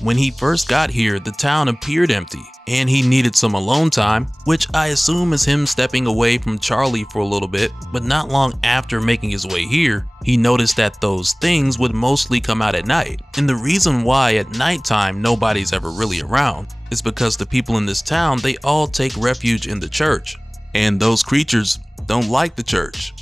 when he first got here, the town appeared empty, and he needed some alone time, which I assume is him stepping away from Charlie for a little bit, but not long after making his way here, he noticed that those things would mostly come out at night. And the reason why at nighttime nobody's ever really around is because the people in this town, they all take refuge in the church. And those creatures don't like the church.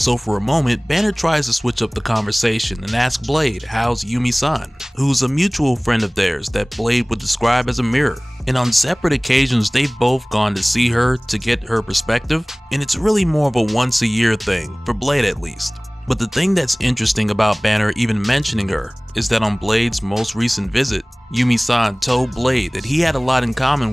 So for a moment, Banner tries to switch up the conversation and ask Blade how's Yumi-san, who's a mutual friend of theirs that Blade would describe as a mirror. And on separate occasions, they've both gone to see her to get her perspective, and it's really more of a once a year thing, for Blade at least. But the thing that's interesting about Banner even mentioning her is that on Blade's most recent visit, Yumi-san told Blade that he had a lot in common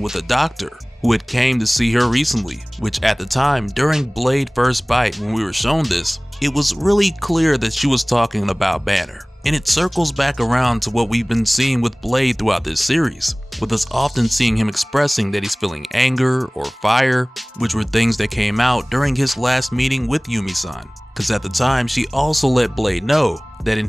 with a doctor who had came to see her recently, which at the time during Blade First Bite when we were shown this, it was really clear that she was talking about Banner. And it circles back around to what we've been seeing with Blade throughout this series, with us often seeing him expressing that he's feeling anger or fire, which were things that came out during his last meeting with Yumi-san. Cause at the time she also let Blade know that in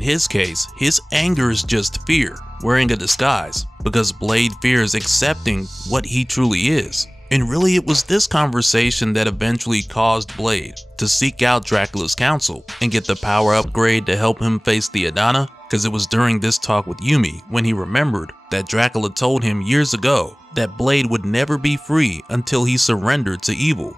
his case, his anger is just fear, wearing a disguise, because Blade fears accepting what he truly is. And really it was this conversation that eventually caused Blade to seek out Dracula's counsel and get the power upgrade to help him face the Adana, because it was during this talk with Yumi when he remembered that Dracula told him years ago that Blade would never be free until he surrendered to evil.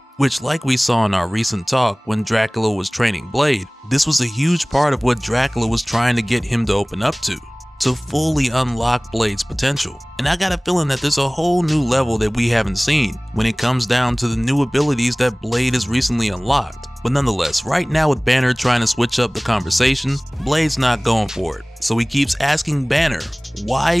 Which like we saw in our recent talk when Dracula was training Blade, this was a huge part of what Dracula was trying to get him to open up to to fully unlock Blade's potential. And I got a feeling that there's a whole new level that we haven't seen when it comes down to the new abilities that Blade has recently unlocked. But nonetheless, right now with Banner trying to switch up the conversation, Blade's not going for it. So he keeps asking Banner, why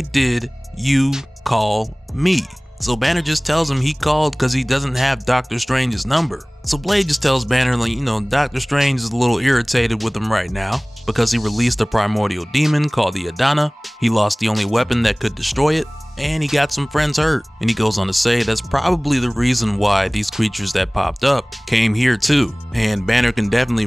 did you call me? So Banner just tells him he called because he doesn't have Doctor Strange's number. So Blade just tells Banner like, you know, Doctor Strange is a little irritated with him right now because he released a primordial demon called the Adana. He lost the only weapon that could destroy it, and he got some friends hurt. And he goes on to say that's probably the reason why these creatures that popped up came here too. And Banner can definitely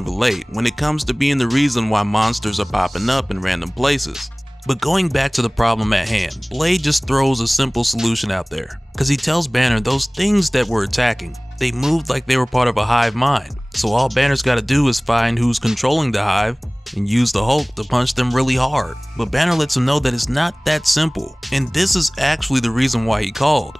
relate when it comes to being the reason why monsters are popping up in random places. But going back to the problem at hand, Blade just throws a simple solution out there, because he tells Banner those things that were attacking, they moved like they were part of a hive mind. So all Banner's gotta do is find who's controlling the hive and use the Hulk to punch them really hard. But Banner lets him know that it's not that simple. And this is actually the reason why he called,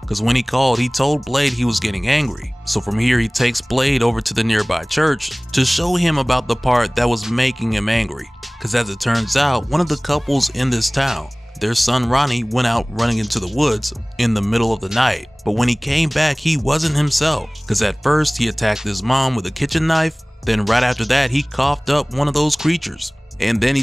because when he called, he told Blade he was getting angry. So from here, he takes Blade over to the nearby church to show him about the part that was making him angry. Because as it turns out, one of the couples in this town their son Ronnie went out running into the woods in the middle of the night. But when he came back, he wasn't himself. Because at first, he attacked his mom with a kitchen knife. Then right after that, he coughed up one of those creatures. And then he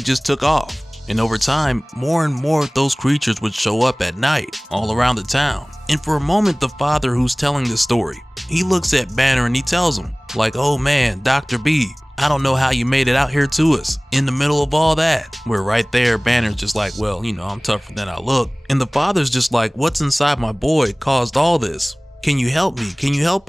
just took off. And over time, more and more of those creatures would show up at night, all around the town. And for a moment, the father who's telling the story, he looks at Banner and he tells him, like, oh man, Dr. B, I don't know how you made it out here to us in the middle of all that. We're right there. Banner's just like, well, you know, I'm tougher than I look. And the father's just like, what's inside my boy caused all this? Can you help me? Can you help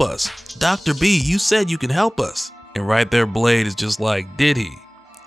us? Dr. B, you said you can help us. And right there, Blade is just like, did he?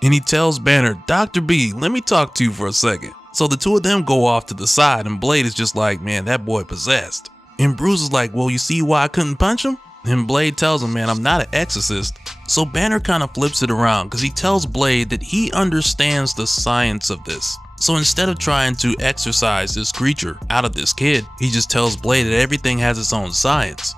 And he tells Banner, Dr. B, let me talk to you for a second. So the two of them go off to the side, and Blade is just like, man, that boy possessed. And Bruce is like, well, you see why I couldn't punch him? And Blade tells him, man, I'm not an exorcist. So Banner kind of flips it around because he tells Blade that he understands the science of this. So instead of trying to exorcise this creature out of this kid, he just tells Blade that everything has its own science.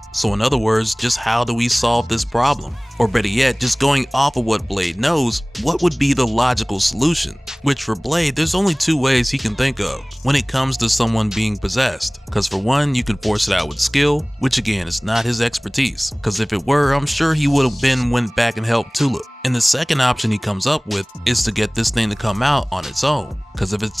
So in other words, just how do we solve this problem? Or better yet, just going off of what Blade knows, what would be the logical solution? Which for Blade, there's only two ways he can think of when it comes to someone being possessed. Cause for one, you can force it out with skill, which again is not his expertise. Cause if it were, I'm sure he would have been went back and helped Tulip. And the second option he comes up with is to get this thing to come out on its own. Cause if it's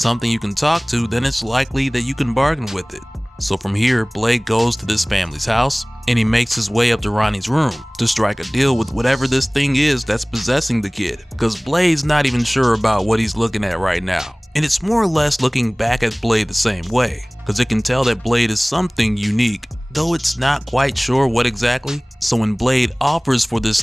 something you can talk to, then it's likely that you can bargain with it. So from here, Blade goes to this family's house and he makes his way up to Ronnie's room to strike a deal with whatever this thing is that's possessing the kid. Cause Blade's not even sure about what he's looking at right now. And it's more or less looking back at Blade the same way, cause it can tell that Blade is something unique, though it's not quite sure what exactly. So when Blade offers for this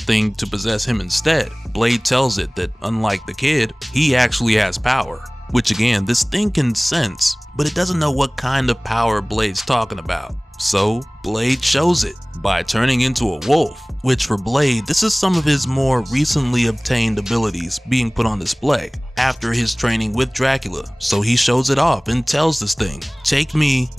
thing to possess him instead, Blade tells it that unlike the kid, he actually has power. Which again, this thing can sense, but it doesn't know what kind of power Blade's talking about. So Blade shows it by turning into a wolf, which for Blade, this is some of his more recently obtained abilities being put on display after his training with Dracula. So he shows it off and tells this thing, take me,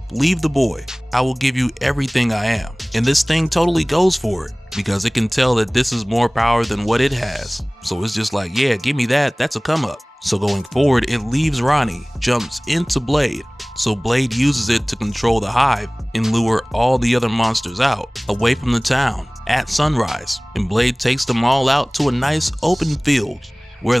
leave the boy, I will give you everything I am. And this thing totally goes for it because it can tell that this is more power than what it has. So it's just like, yeah, give me that, that's a come up. So going forward, it leaves Ronnie, jumps into Blade, so Blade uses it to control the hive and lure all the other monsters out, away from the town, at sunrise, and Blade takes them all out to a nice open field where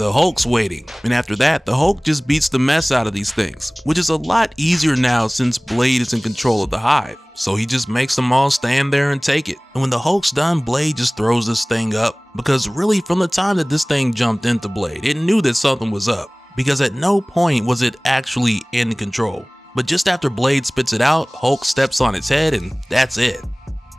the Hulk's waiting. And after that, the Hulk just beats the mess out of these things, which is a lot easier now since Blade is in control of the hive. So he just makes them all stand there and take it. And when the Hulk's done, Blade just throws this thing up. Because really, from the time that this thing jumped into Blade, it knew that something was up. Because at no point was it actually in control. But just after Blade spits it out, Hulk steps on its head and that's it.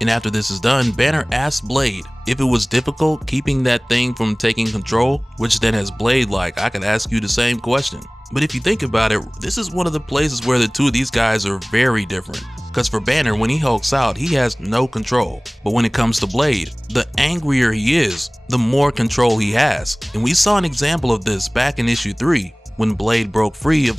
And after this is done, Banner asks Blade if it was difficult keeping that thing from taking control, which then has Blade like, I can ask you the same question. But if you think about it, this is one of the places where the two of these guys are very different. Because for Banner, when he hulks out, he has no control. But when it comes to Blade, the angrier he is, the more control he has. And we saw an example of this back in issue 3, when Blade broke free of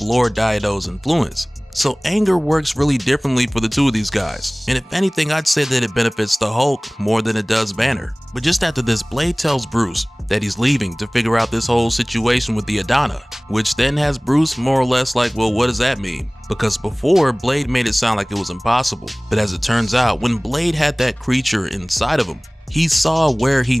Lord Diodo's influence. So anger works really differently for the two of these guys, and if anything I'd say that it benefits the Hulk more than it does Banner. But just after this, Blade tells Bruce that he's leaving to figure out this whole situation with the Adana, which then has Bruce more or less like, well what does that mean? Because before, Blade made it sound like it was impossible, but as it turns out, when Blade had that creature inside of him, he saw where he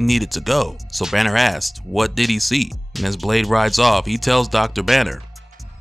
needed to go. So Banner asked, what did he see? And as Blade rides off, he tells Dr. Banner,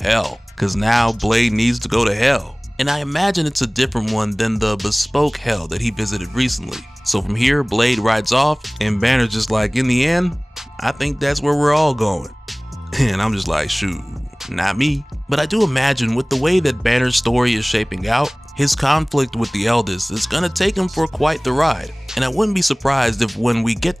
hell because now Blade needs to go to hell. And I imagine it's a different one than the bespoke hell that he visited recently. So from here, Blade rides off, and Banner's just like, in the end, I think that's where we're all going. And I'm just like, shoot, not me. But I do imagine with the way that Banner's story is shaping out, his conflict with the eldest is gonna take him for quite the ride. And I wouldn't be surprised if when we get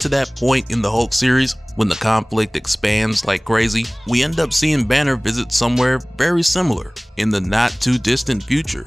to that point in the Hulk series, when the conflict expands like crazy, we end up seeing Banner visit somewhere very similar in the not too distant future.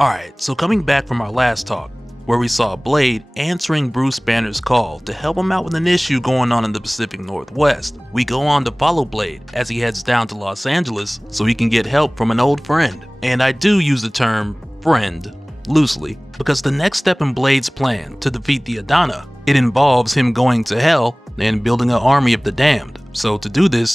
Alright, so coming back from our last talk, where we saw Blade answering Bruce Banner's call to help him out with an issue going on in the Pacific Northwest. We go on to follow Blade as he heads down to Los Angeles so he can get help from an old friend. And I do use the term friend loosely, because the next step in Blade's plan to defeat the Adana, it involves him going to hell and building an army of the damned. So to do this,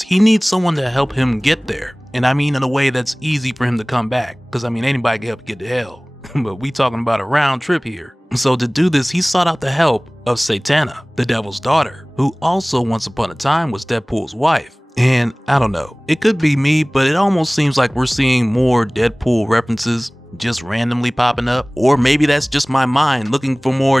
he needs someone to help him get there. And I mean in a way that's easy for him to come back, because I mean anybody can help get to hell. but we talking about a round trip here. So to do this, he sought out the help of Satana, the devil's daughter, who also once upon a time was Deadpool's wife. And I don't know, it could be me, but it almost seems like we're seeing more Deadpool references just randomly popping up, or maybe that's just my mind looking for more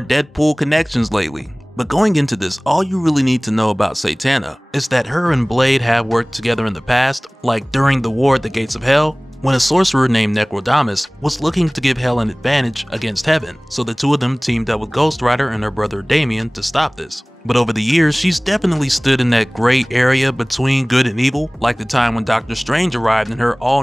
Deadpool connections lately. But going into this, all you really need to know about Satana is that her and Blade have worked together in the past, like during the war at the Gates of Hell, when a sorcerer named Necrodamus was looking to give Hell an advantage against Heaven, so the two of them teamed up with Ghost Rider and her brother Damian to stop this. But over the years, she's definitely stood in that gray area between good and evil, like the time when Doctor Strange arrived in her all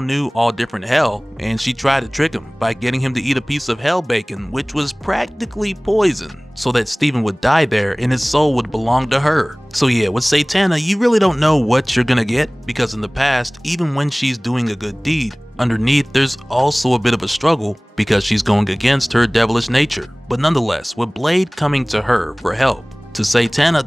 new, all different hell, and she tried to trick him by getting him to eat a piece of hell bacon, which was practically poison, so that Stephen would die there and his soul would belong to her. So yeah, with Satana, you really don't know what you're gonna get, because in the past, even when she's doing a good deed, underneath there's also a bit of a struggle because she's going against her devilish nature. But nonetheless, with Blade coming to her for help, to Satana,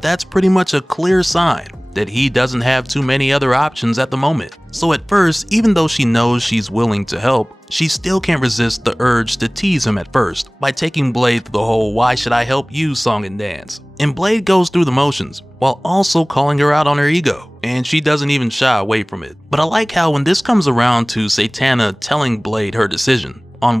that's pretty much a clear sign that he doesn't have too many other options at the moment. So at first, even though she knows she's willing to help, she still can't resist the urge to tease him at first by taking Blade through the whole why should I help you song and dance. And Blade goes through the motions while also calling her out on her ego, and she doesn't even shy away from it. But I like how when this comes around to Satana telling Blade her decision, on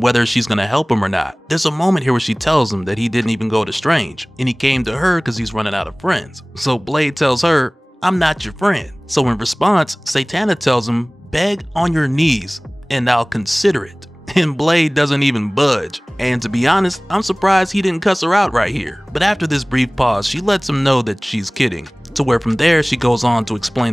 whether she's gonna help him or not. There's a moment here where she tells him that he didn't even go to Strange, and he came to her because he's running out of friends. So Blade tells her, I'm not your friend. So in response, Satana tells him, beg on your knees and I'll consider it. And Blade doesn't even budge. And to be honest, I'm surprised he didn't cuss her out right here. But after this brief pause, she lets him know that she's kidding. To where from there, she goes on to explain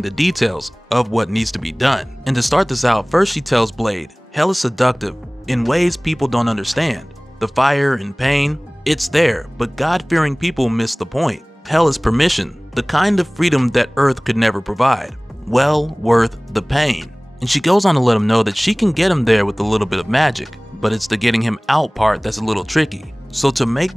the details of what needs to be done. And to start this out, first she tells Blade, Hell is seductive in ways people don't understand. The fire and pain, it's there, but God-fearing people miss the point. Hell is permission, the kind of freedom that Earth could never provide. Well worth the pain. And she goes on to let him know that she can get him there with a little bit of magic, but it's the getting him out part that's a little tricky. So to make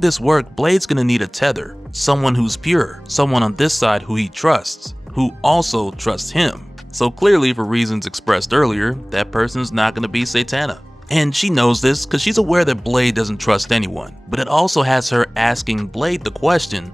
this work, Blade's gonna need a tether, someone who's pure, someone on this side who he trusts, who also trusts him. So clearly for reasons expressed earlier, that person's not gonna be Satana. And she knows this because she's aware that Blade doesn't trust anyone, but it also has her asking Blade the question,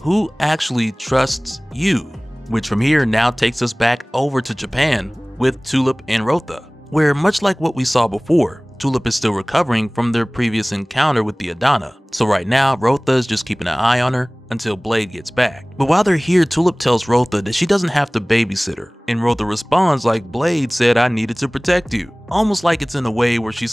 who actually trusts you? Which from here now takes us back over to Japan with Tulip and Rotha, where much like what we saw before, Tulip is still recovering from their previous encounter with the Adana. So right now, Rotha is just keeping an eye on her until Blade gets back. But while they're here, Tulip tells Rotha that she doesn't have to babysit her. And Rotha responds like Blade said I needed to protect you. Almost like it's in a way where she's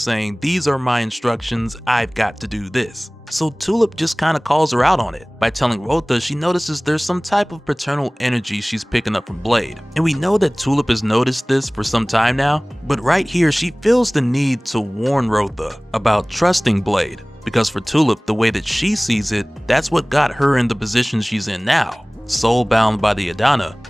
saying these are my instructions, I've got to do this. So Tulip just kinda calls her out on it by telling Rotha she notices there's some type of paternal energy she's picking up from Blade. And we know that Tulip has noticed this for some time now, but right here she feels the need to warn Rotha about trusting Blade because for Tulip, the way that she sees it, that's what got her in the position she's in now. Soul-bound by the Adana,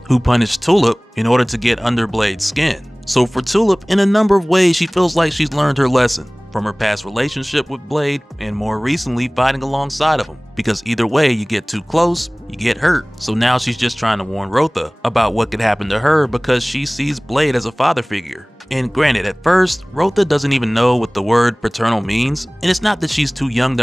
who punished Tulip in order to get under Blade's skin. So for Tulip, in a number of ways, she feels like she's learned her lesson from her past relationship with Blade and more recently fighting alongside of him. Because either way, you get too close, you get hurt. So now she's just trying to warn Rotha about what could happen to her because she sees Blade as a father figure. And granted, at first, Rotha doesn't even know what the word paternal means, and it's not that she's too young to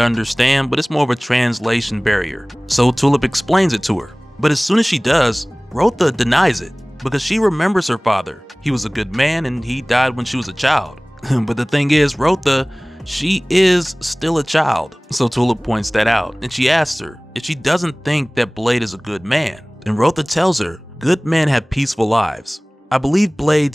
understand, but it's more of a translation barrier. So Tulip explains it to her. But as soon as she does, Rotha denies it, because she remembers her father. He was a good man and he died when she was a child. but the thing is, Rotha, she is still a child. So Tulip points that out, and she asks her if she doesn't think that Blade is a good man. And Rotha tells her, good men have peaceful lives. I believe Blade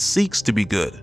seeks to be good.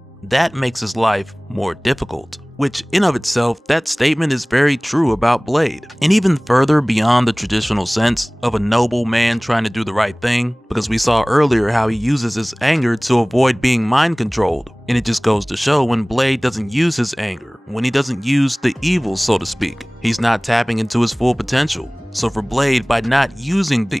That makes his life more difficult. Which in of itself, that statement is very true about Blade. And even further beyond the traditional sense of a noble man trying to do the right thing, because we saw earlier how he uses his anger to avoid being mind controlled. And it just goes to show when Blade doesn't use his anger, when he doesn't use the evil so to speak, he's not tapping into his full potential. So for Blade, by not using the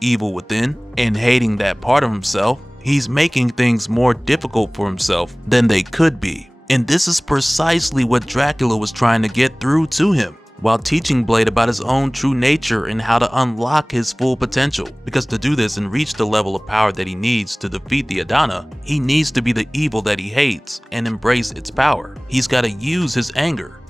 evil within and hating that part of himself, he's making things more difficult for himself than they could be. And this is precisely what Dracula was trying to get through to him while teaching Blade about his own true nature and how to unlock his full potential. Because to do this and reach the level of power that he needs to defeat the Adana, he needs to be the evil that he hates and embrace its power. He's got to use his anger.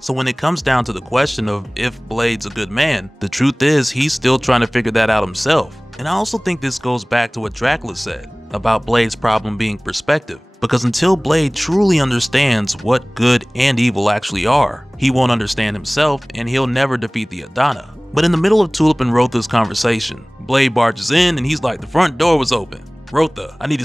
So when it comes down to the question of if Blade's a good man, the truth is he's still trying to figure that out himself. And I also think this goes back to what Dracula said about Blade's problem being perspective because until Blade truly understands what good and evil actually are, he won't understand himself and he'll never defeat the Adana. But in the middle of Tulip and Rotha's conversation, Blade barges in and he's like, the front door was open. Rotha, I need to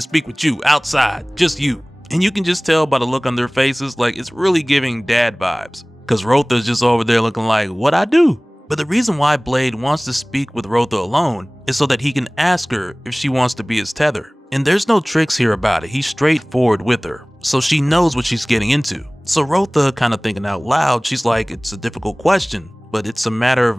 speak with you outside, just you. And you can just tell by the look on their faces, like it's really giving dad vibes. Cause Rotha's just over there looking like, what I do? But the reason why Blade wants to speak with Rotha alone is so that he can ask her if she wants to be his tether. And there's no tricks here about it, he's straightforward with her, so she knows what she's getting into. So Rotha, kind of thinking out loud, she's like, it's a difficult question, but it's a matter of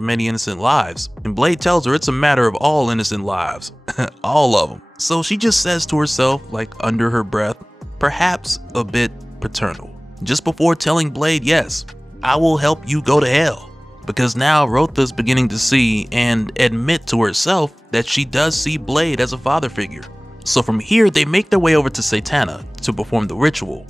many innocent lives. And Blade tells her it's a matter of all innocent lives, all of them. So she just says to herself, like under her breath, perhaps a bit paternal, just before telling Blade, yes, I will help you go to hell. Because now Rotha's beginning to see and admit to herself that she does see Blade as a father figure. So from here, they make their way over to Satana to perform the ritual,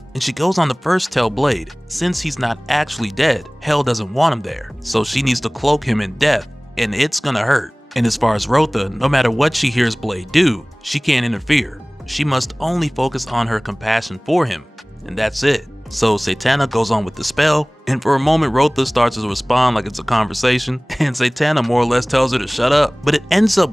and she goes on to first tell Blade, since he's not actually dead, Hell doesn't want him there, so she needs to cloak him in death, and it's gonna hurt. And as far as Rotha, no matter what she hears Blade do, she can't interfere. She must only focus on her compassion for him, and that's it. So Satana goes on with the spell, and for a moment Rotha starts to respond like it's a conversation, and Satana more or less tells her to shut up. But it ends up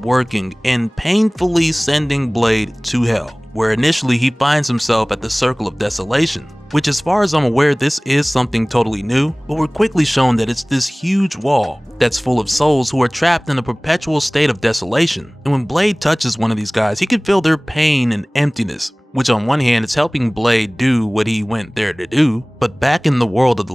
working and painfully sending Blade to hell, where initially he finds himself at the Circle of Desolation, which as far as I'm aware this is something totally new, but we're quickly shown that it's this huge wall that's full of souls who are trapped in a perpetual state of desolation. And when Blade touches one of these guys, he can feel their pain and emptiness, which on one hand is helping Blade do what he went there to do, but back in the world of the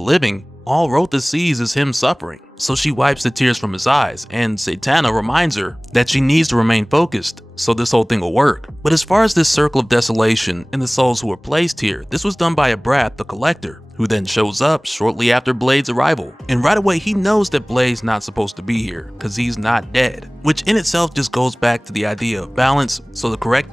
living, all Rotha sees is him suffering. So she wipes the tears from his eyes, and Satana reminds her that she needs to remain focused so this whole thing will work. But as far as this circle of desolation and the souls who are placed here, this was done by Abrath the Collector, who then shows up shortly after Blade's arrival. And right away he knows that Blade's not supposed to be here, cause he's not dead. Which in itself just goes back to the idea of balance, so to correct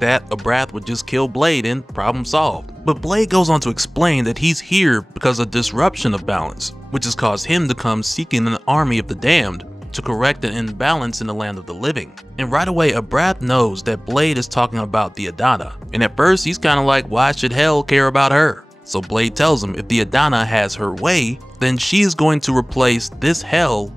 that, Abrath would just kill Blade and problem solved. But Blade goes on to explain that he's here because of disruption of balance, which has caused him to come seeking an army of the damned to correct an imbalance in the land of the living. And right away, Abrath knows that Blade is talking about the Adana, and at first he's kinda like, why should hell care about her? So Blade tells him if the Adana has her way, then she's going to replace this hell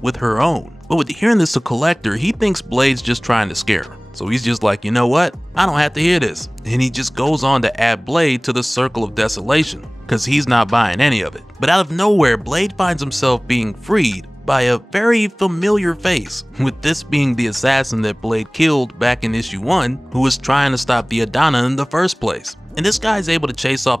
with her own. But with hearing this to Collector, he thinks Blade's just trying to scare him. So he's just like, you know what? I don't have to hear this. And he just goes on to add Blade to the Circle of Desolation, because he's not buying any of it. But out of nowhere, Blade finds himself being freed by a very familiar face, with this being the assassin that Blade killed back in issue 1 who was trying to stop the Adana in the first place. And this guy is able to chase off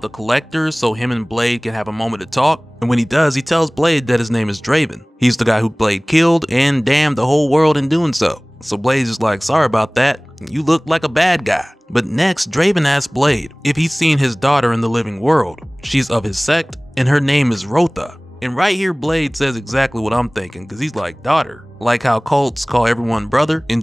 the collector so him and Blade can have a moment to talk. And when he does, he tells Blade that his name is Draven. He's the guy who Blade killed and damned the whole world in doing so. So Blade's just like, sorry about that, you look like a bad guy. But next, Draven asks Blade if he's seen his daughter in the living world. She's of his sect, and her name is Rotha. And right here, Blade says exactly what I'm thinking, because he's like, daughter. Like how cults call everyone brother, and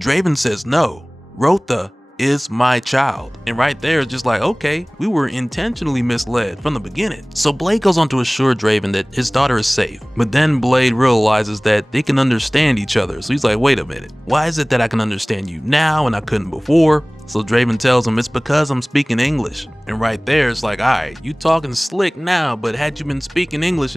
Draven says no. Rotha is my child. And right there, it's just like, okay, we were intentionally misled from the beginning. So Blade goes on to assure Draven that his daughter is safe. But then Blade realizes that they can understand each other. So he's like, wait a minute, why is it that I can understand you now and I couldn't before? So Draven tells him it's because I'm speaking English. And right there, it's like, alright, you talking slick now, but had you been speaking English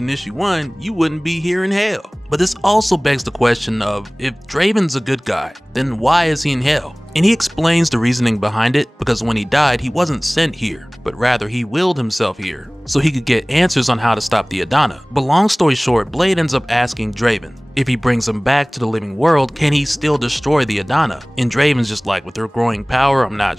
in issue 1, you wouldn't be here in hell. But this also begs the question of if Draven's a good guy, then why is he in hell? And he explains the reasoning behind it because when he died, he wasn't sent here, but rather he willed himself here so he could get answers on how to stop the Adana. But long story short, Blade ends up asking Draven, if he brings him back to the living world, can he still destroy the Adana? And Draven's just like, with her growing power, I'm not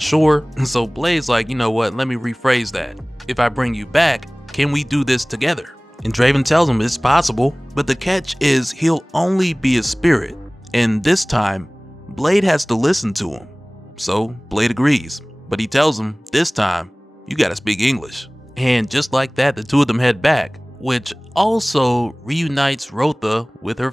sure. And so Blade's like, you know what, let me rephrase that. If I bring you back, can we do this together? And Draven tells him it's possible, but the catch is he'll only be a spirit. And this time, Blade has to listen to him. So Blade agrees, but he tells him, this time, you gotta speak English. And just like that, the two of them head back, which also reunites Rotha with her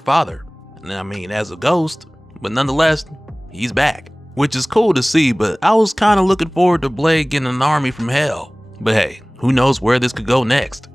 father. And I mean, as a ghost, but nonetheless, he's back. Which is cool to see, but I was kinda looking forward to Blade getting an army from hell. But hey, who knows where this could go next.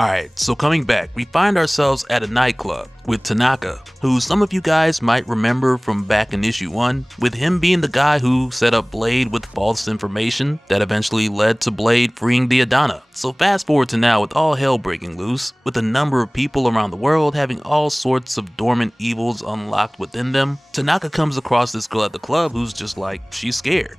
Alright, so coming back, we find ourselves at a nightclub with Tanaka, who some of you guys might remember from back in issue 1, with him being the guy who set up Blade with false information that eventually led to Blade freeing the Adana. So fast forward to now with all hell breaking loose, with a number of people around the world having all sorts of dormant evils unlocked within them, Tanaka comes across this girl at the club who's just like, she's scared,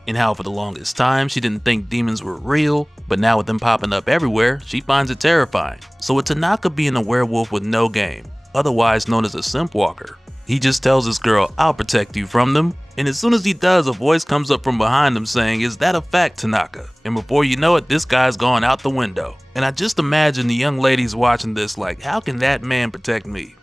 and how for the longest time she didn't think demons were real, but now with them popping up everywhere, she finds it terrifying. So with Tanaka being a werewolf with no game, otherwise known as a simp walker. He just tells this girl, I'll protect you from them. And as soon as he does, a voice comes up from behind him saying, Is that a fact, Tanaka? And before you know it, this guy's gone out the window. And I just imagine the young ladies watching this like, How can that man protect me?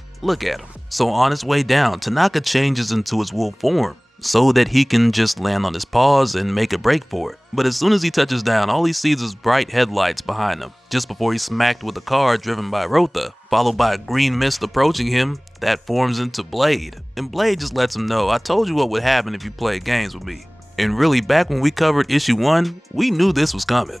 Look at him. So on his way down, Tanaka changes into his wolf form so that he can just land on his paws and make a break for it. But as soon as he touches down, all he sees is bright headlights behind him, just before he's smacked with a car driven by Rotha, followed by a green mist approaching him that forms into Blade. And Blade just lets him know, I told you what would happen if you played games with me. And really, back when we covered issue 1, we knew this was coming,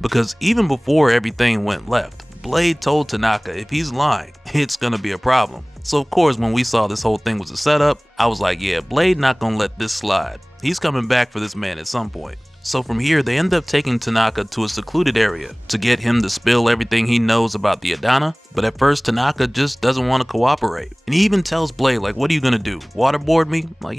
because even before everything went left, Blade told Tanaka if he's lying, it's gonna be a problem. So of course, when we saw this whole thing was a setup, I was like, yeah, Blade not gonna let this slide. He's coming back for this man at some point. So from here, they end up taking Tanaka to a secluded area to get him to spill everything he knows about the Adana, but at first Tanaka just doesn't want to cooperate. And he even tells Blade like, what are you gonna do, waterboard me? Like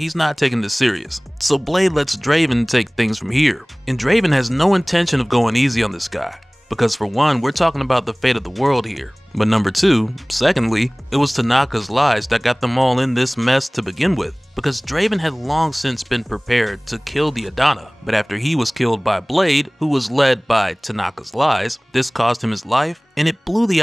he's not taking this serious. So Blade lets Draven take things from here. And Draven has no intention of going easy on this guy. Because for one, we're talking about the fate of the world here. But number two, secondly, it was Tanaka's lies that got them all in this mess to begin with. Because Draven had long since been prepared to kill the Adana, but after he was killed by Blade, who was led by Tanaka's lies, this cost him his life, and it blew the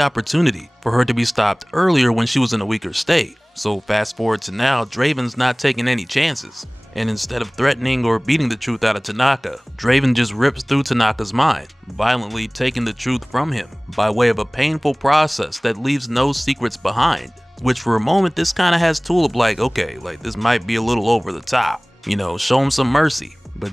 opportunity for her to be stopped earlier when she was in a weaker state. So fast forward to now, Draven's not taking any chances and instead of threatening or beating the truth out of Tanaka, Draven just rips through Tanaka's mind, violently taking the truth from him by way of a painful process that leaves no secrets behind. Which for a moment, this kind of has Tulip like, okay, like this might be a little over the top. You know, show him some mercy. But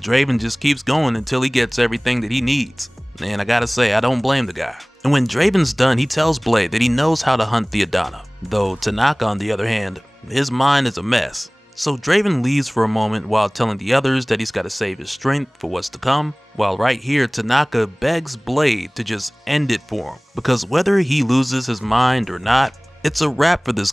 Draven just keeps going until he gets everything that he needs. And I gotta say, I don't blame the guy. And when Draven's done, he tells Blade that he knows how to hunt the Adana. Though Tanaka, on the other hand, his mind is a mess. So Draven leaves for a moment while telling the others that he's got to save his strength for what's to come, while right here Tanaka begs Blade to just end it for him, because whether he loses his mind or not, it's a wrap for this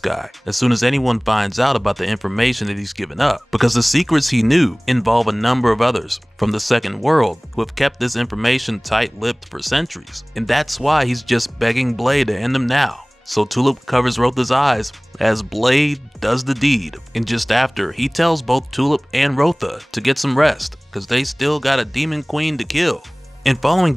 guy as soon as anyone finds out about the information that he's given up, because the secrets he knew involve a number of others from the second world who have kept this information tight-lipped for centuries, and that's why he's just begging Blade to end them now. So Tulip covers Rotha's eyes as Blade does the deed. And just after, he tells both Tulip and Rotha to get some rest, cause they still got a demon queen to kill. And following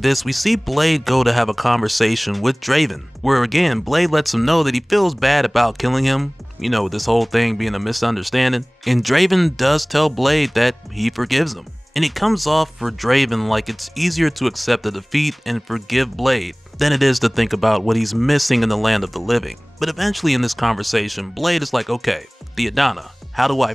this, we see Blade go to have a conversation with Draven, where again, Blade lets him know that he feels bad about killing him, you know, this whole thing being a misunderstanding. And Draven does tell Blade that he forgives him. And it comes off for Draven like it's easier to accept the defeat and forgive Blade than it is to think about what he's missing in the land of the living. But eventually in this conversation, Blade is like, okay, the Adana, how do I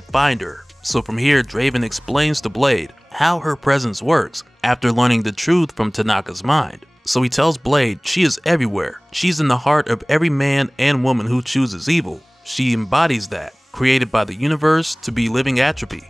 find her? So from here, Draven explains to Blade how her presence works after learning the truth from Tanaka's mind. So he tells Blade she is everywhere. She's in the heart of every man and woman who chooses evil. She embodies that, created by the universe to be living atrophy.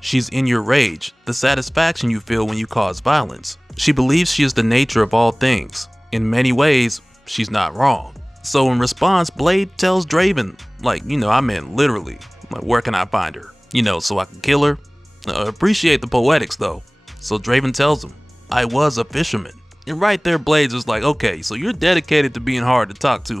She's in your rage, the satisfaction you feel when you cause violence. She believes she is the nature of all things, in many ways, she's not wrong. So in response, Blade tells Draven Like, you know, I meant literally. Like, where can I find her? You know, so I can kill her? Uh, appreciate the poetics though. So Draven tells him, I was a fisherman. And right there, Blades is like, okay, so you're dedicated to being hard to talk to,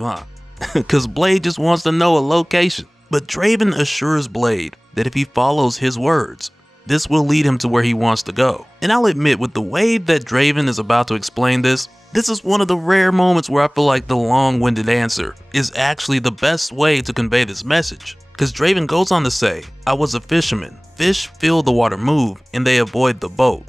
huh? Cause Blade just wants to know a location. But Draven assures Blade that if he follows his words, this will lead him to where he wants to go. And I'll admit, with the way that Draven is about to explain this, this is one of the rare moments where I feel like the long-winded answer is actually the best way to convey this message. Cause Draven goes on to say, I was a fisherman. Fish feel the water move and they avoid the boat.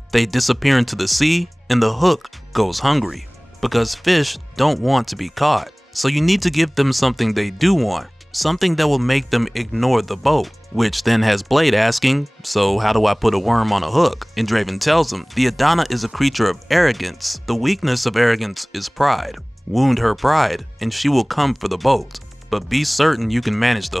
They disappear into the sea and the hook goes hungry. Because fish don't want to be caught. So you need to give them something they do want something that will make them ignore the boat. Which then has Blade asking, so how do I put a worm on a hook? And Draven tells him, the Adana is a creature of arrogance. The weakness of arrogance is pride. Wound her pride, and she will come for the boat. But be certain you can manage the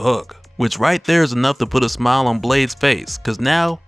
hook. Which right there is enough to put a smile on Blade's face, cause now,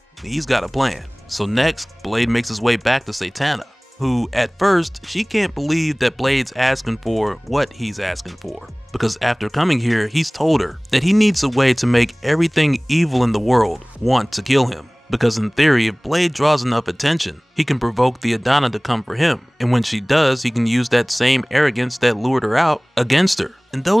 he's got a plan. So next, Blade makes his way back to Satana who at first she can't believe that Blade's asking for what he's asking for. Because after coming here, he's told her that he needs a way to make everything evil in the world want to kill him. Because in theory, if Blade draws enough attention, he can provoke the Adana to come for him. And when she does, he can use that same arrogance that lured her out against her. And though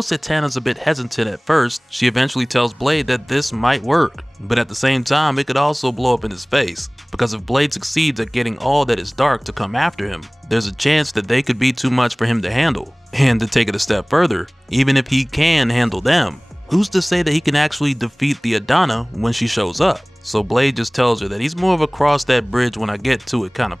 Satana's a bit hesitant at first, she eventually tells Blade that this might work. But at the same time, it could also blow up in his face because if Blade succeeds at getting all that is dark to come after him, there's a chance that they could be too much for him to handle. And to take it a step further, even if he can handle them, who's to say that he can actually defeat the Adana when she shows up? So Blade just tells her that he's more of a cross that bridge when I get to it kind of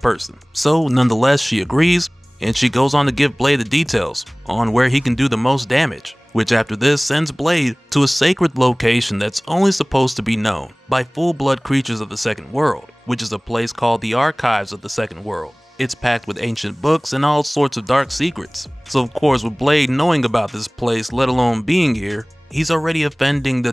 person. So nonetheless, she agrees, and she goes on to give Blade the details on where he can do the most damage which after this sends Blade to a sacred location that's only supposed to be known by full-blood creatures of the Second World, which is a place called the Archives of the Second World. It's packed with ancient books and all sorts of dark secrets. So of course with Blade knowing about this place, let alone being here, he's already offending the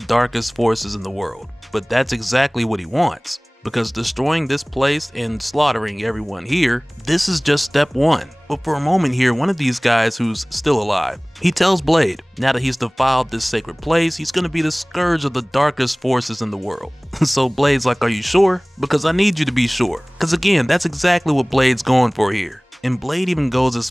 darkest forces in the world. But that's exactly what he wants because destroying this place and slaughtering everyone here, this is just step one. But for a moment here, one of these guys who's still alive, he tells Blade, now that he's defiled this sacred place, he's gonna be the scourge of the darkest forces in the world. so Blade's like, are you sure? Because I need you to be sure. Cause again, that's exactly what Blade's going for here. And Blade even goes as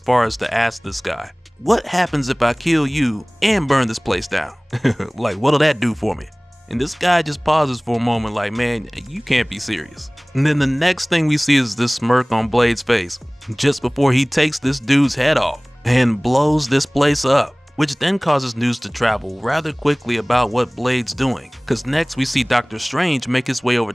far as to ask this guy, what happens if I kill you and burn this place down? like, what'll that do for me? And this guy just pauses for a moment like, man, you can't be serious. And then the next thing we see is this smirk on Blade's face, just before he takes this dude's head off and blows this place up which then causes news to travel rather quickly about what Blade's doing. Cause next we see Doctor Strange make his way over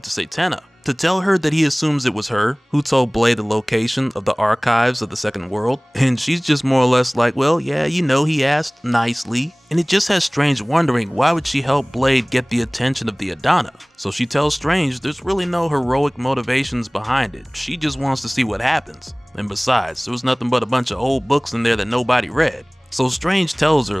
to Satana, to tell her that he assumes it was her who told Blade the location of the archives of the second world, and she's just more or less like, well, yeah, you know, he asked nicely. And it just has Strange wondering why would she help Blade get the attention of the Adana. So she tells Strange there's really no heroic motivations behind it, she just wants to see what happens. And besides, there was nothing but a bunch of old books in there that nobody read. So Strange tells her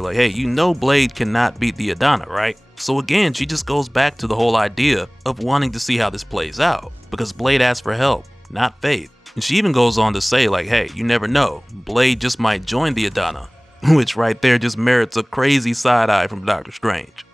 like, hey, you know Blade cannot beat the Adana, right? So again, she just goes back to the whole idea of wanting to see how this plays out, because Blade asks for help, not faith. And she even goes on to say like, hey, you never know, Blade just might join the Adana, which right there just merits a crazy side eye from Doctor Strange.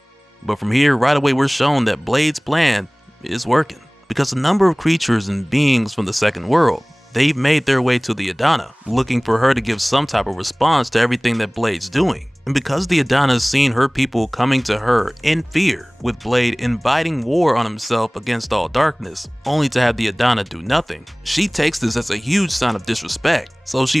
But from here, right away we're shown that Blade's plan is working, because a number of creatures and beings from the second world they've made their way to the Adana, looking for her to give some type of response to everything that Blade's doing. And because the Adana's seen her people coming to her in fear, with Blade inviting war on himself against all darkness, only to have the Adana do nothing, she takes this as a huge sign of disrespect, so she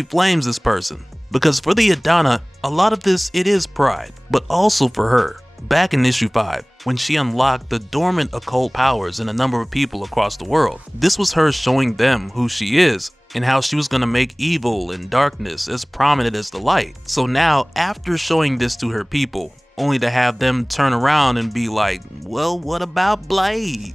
flames this person. Because for the Adana, a lot of this it is pride, but also for her. Back in issue 5, when she unlocked the dormant occult powers in a number of people across the world, this was her showing them who she is and how she was going to make evil and darkness as prominent as the light. So now, after showing this to her people, only to have them turn around and be like, well, what about Blade?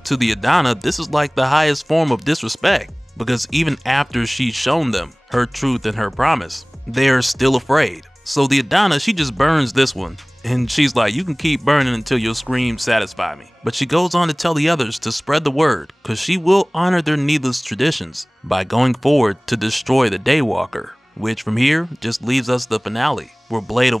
To the Adana, this is like the highest form of disrespect, because even after she's shown them her truth and her promise, they are still afraid. So the Adana, she just burns this one and she's like, you can keep burning until your screams satisfy me. But she goes on to tell the others to spread the word, cause she will honor their needless traditions by going forward to destroy the Daywalker. Which from here just leaves us the finale, where Blade will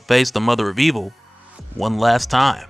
face the Mother of Evil one last time.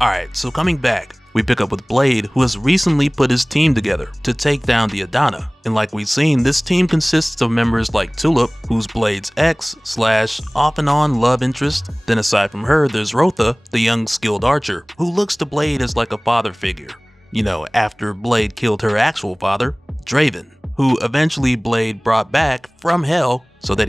Alright, so coming back, we pick up with Blade, who has recently put his team together to take down the Adana. And like we've seen, this team consists of members like Tulip, who's Blade's ex slash off and on love interest. Then aside from her, there's Rotha, the young skilled archer, who looks to Blade as like a father figure. You know, after Blade killed her actual father, Draven, who eventually Blade brought back from hell so that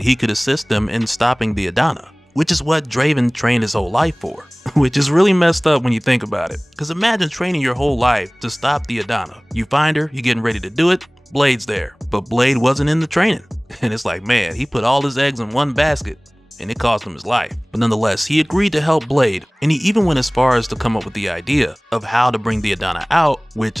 he could assist them in stopping the Adana which is what Draven trained his whole life for. which is really messed up when you think about it. Cause imagine training your whole life to stop the Adana. You find her, you're getting ready to do it, Blade's there. But Blade wasn't in the training. And it's like, man, he put all his eggs in one basket and it cost him his life. But nonetheless, he agreed to help Blade, and he even went as far as to come up with the idea of how to bring the Adana out, which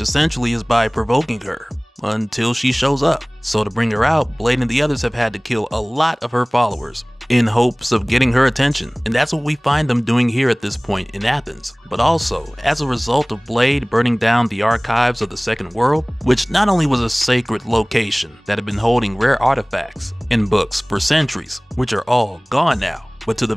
essentially is by provoking her until she shows up. So to bring her out, Blade and the others have had to kill a lot of her followers, in hopes of getting her attention. And that's what we find them doing here at this point in Athens. But also, as a result of Blade burning down the archives of the Second World, which not only was a sacred location that had been holding rare artifacts and books for centuries, which are all gone now, but to the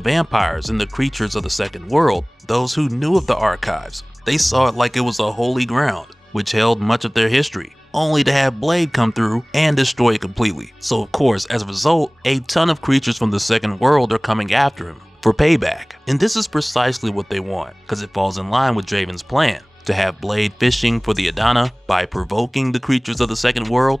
vampires and the creatures of the Second World, those who knew of the archives, they saw it like it was a holy ground, which held much of their history, only to have Blade come through and destroy it completely. So of course, as a result, a ton of creatures from the second world are coming after him for payback. And this is precisely what they want, because it falls in line with Draven's plan to have Blade fishing for the Adana by provoking the creatures of the second world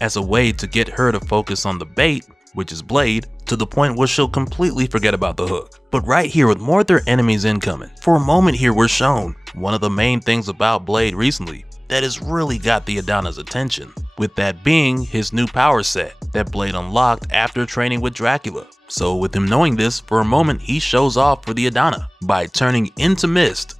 as a way to get her to focus on the bait, which is Blade, to the point where she'll completely forget about the hook. But right here with more of their enemies incoming, for a moment here we're shown one of the main things about Blade recently that has really got the Adana's attention, with that being his new power set that Blade unlocked after training with Dracula. So with him knowing this, for a moment he shows off for the Adana by turning into mist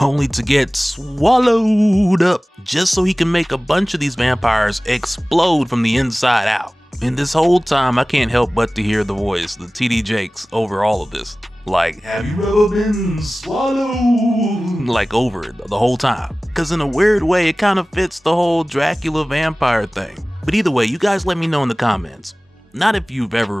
only to get swallowed up just so he can make a bunch of these vampires explode from the inside out. And this whole time I can't help but to hear the voice, the TD Jakes over all of this. Like, have you ever been swallowed? Like over it the whole time. Cause in a weird way, it kind of fits the whole Dracula vampire thing. But either way, you guys let me know in the comments. Not if you've ever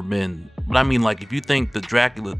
been, but I mean like if you think the Dracula,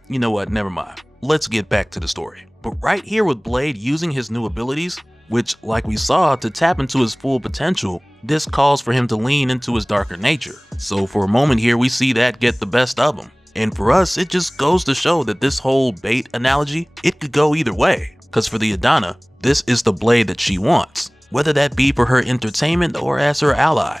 you know what, never mind. Let's get back to the story. But right here with Blade using his new abilities, which like we saw, to tap into his full potential, this calls for him to lean into his darker nature. So for a moment here, we see that get the best of him. And for us, it just goes to show that this whole bait analogy, it could go either way. Cause for the Adana, this is the blade that she wants, whether that be for her entertainment or as her ally.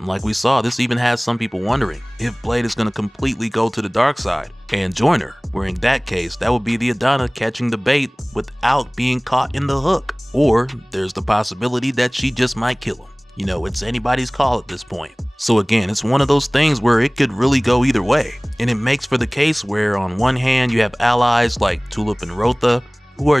Like we saw, this even has some people wondering if Blade is going to completely go to the dark side and join her, where in that case, that would be the Adana catching the bait without being caught in the hook. Or there's the possibility that she just might kill him. You know, it's anybody's call at this point. So again, it's one of those things where it could really go either way. And it makes for the case where on one hand you have allies like Tulip and Rotha who are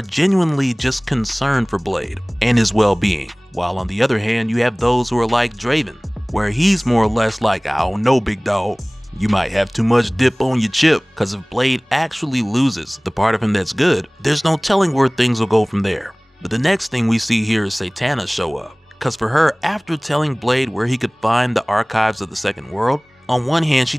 genuinely just concerned for Blade and his well-being, while on the other hand you have those who are like Draven, where he's more or less like, I don't know big dog, you might have too much dip on your chip, cause if Blade actually loses the part of him that's good, there's no telling where things will go from there. But the next thing we see here is Satana show up. Because for her, after telling Blade where he could find the archives of the Second World, on one hand, she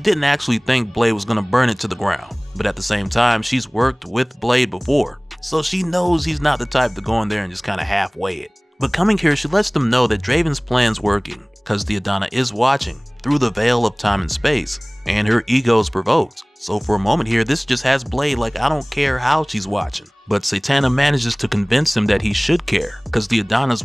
didn't actually think Blade was going to burn it to the ground, but at the same time, she's worked with Blade before, so she knows he's not the type to go in there and just kind of halfway it. But coming here, she lets them know that Draven's plan's working, because the Adana is watching through the veil of time and space, and her ego's provoked. So for a moment here, this just has Blade like I don't care how she's watching. But Satana manages to convince him that he should care, because the Adana's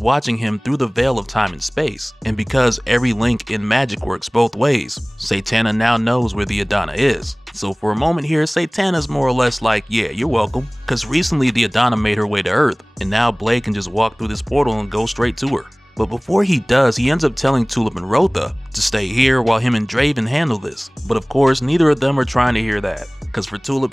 watching him through the veil of time and space. And because every link in magic works both ways, Satana now knows where the Adana is. So for a moment here, Satana's more or less like, yeah, you're welcome. Cause recently the Adana made her way to Earth, and now Blade can just walk through this portal and go straight to her. But before he does, he ends up telling Tulip and Rotha to stay here while him and Draven handle this. But of course, neither of them are trying to hear that. Cause for Tulip,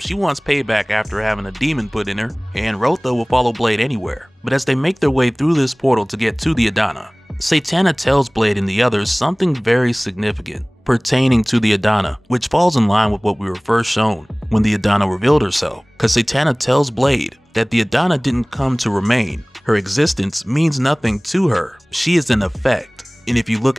she wants payback after having a demon put in her, and Rotha will follow Blade anywhere. But as they make their way through this portal to get to the Adana, Satana tells Blade and the others something very significant pertaining to the Adana, which falls in line with what we were first shown when the Adana revealed herself. Cause Satana tells Blade that the Adana didn't come to remain, her existence means nothing to her. She is an effect. And if you look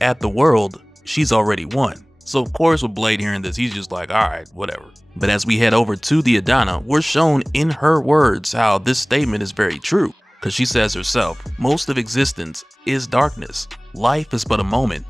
at the world, she's already won. So of course with Blade hearing this, he's just like, alright, whatever. But as we head over to the Adana, we're shown in her words how this statement is very true. Cause she says herself, most of existence is darkness. Life is but a moment.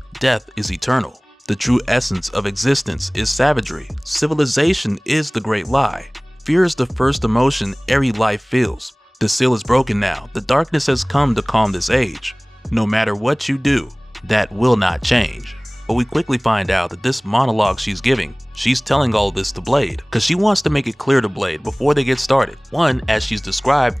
Death is eternal. The true essence of existence is savagery. Civilization is the great lie. Fear is the first emotion every life feels. The seal is broken now. The darkness has come to calm this age. No matter what you do, that will not change. But we quickly find out that this monologue she's giving, she's telling all this to Blade, because she wants to make it clear to Blade before they get started. One, as she's described,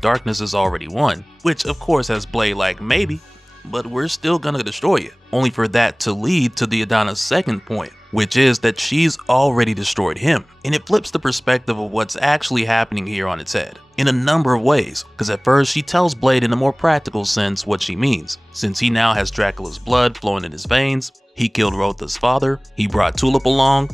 darkness is already won, which of course has Blade like, maybe, but we're still gonna destroy you. Only for that to lead to the Adana's second point, which is that she's already destroyed him. And it flips the perspective of what's actually happening here on its head in a number of ways, because at first she tells Blade in a more practical sense what she means, since he now has Dracula's blood flowing in his veins, he killed Rotha's father, he brought Tulip along,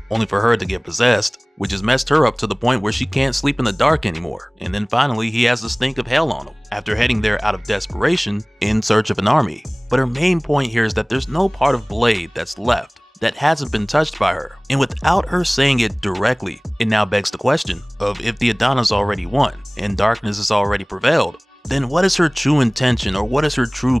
only for her to get possessed, which has messed her up to the point where she can't sleep in the dark anymore. And then finally, he has the stink of hell on him, after heading there out of desperation in search of an army. But her main point here is that there's no part of Blade that's left that hasn't been touched by her. And without her saying it directly, it now begs the question of if the Adana's already won and darkness has already prevailed, then what is her true intention or what is her true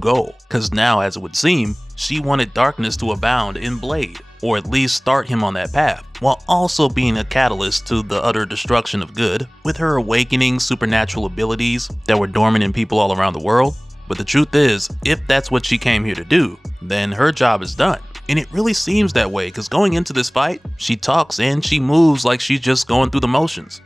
goal? Because now, as it would seem, she wanted darkness to abound in Blade, or at least start him on that path, while also being a catalyst to the utter destruction of good, with her awakening supernatural abilities that were dormant in people all around the world. But the truth is, if that's what she came here to do, then her job is done. And it really seems that way because going into this fight, she talks and she moves like she's just going through the motions.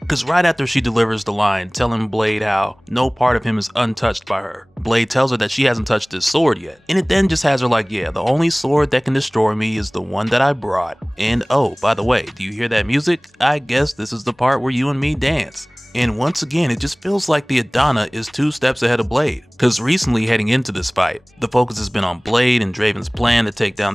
Because right after she delivers the line telling Blade how no part of him is untouched by her, Blade tells her that she hasn't touched his sword yet. And it then just has her like, yeah, the only sword that can destroy me is the one that I brought. And oh, by the way, do you hear that music? I guess this is the part where you and me dance. And once again, it just feels like the Adana is two steps ahead of Blade. Cause recently heading into this fight, the focus has been on Blade and Draven's plan to take down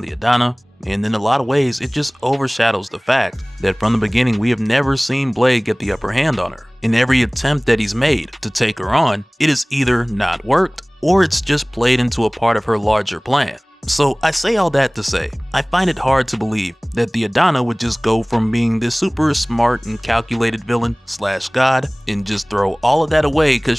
the Adana, and in a lot of ways, it just overshadows the fact that from the beginning we have never seen Blade get the upper hand on her. In every attempt that he's made to take her on, it has either not worked, or it's just played into a part of her larger plan. So I say all that to say, I find it hard to believe that the Adana would just go from being this super smart and calculated villain slash god and just throw all of that away cause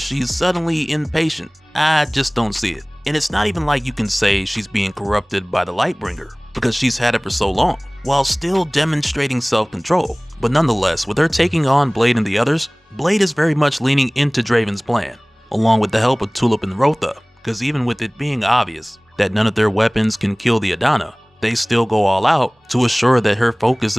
she's suddenly impatient. I just don't see it. And it's not even like you can say she's being corrupted by the Lightbringer, because she's had it for so long, while still demonstrating self-control. But nonetheless, with her taking on Blade and the others, Blade is very much leaning into Draven's plan, along with the help of Tulip and Rotha, because even with it being obvious that none of their weapons can kill the Adana, they still go all out to assure that her focus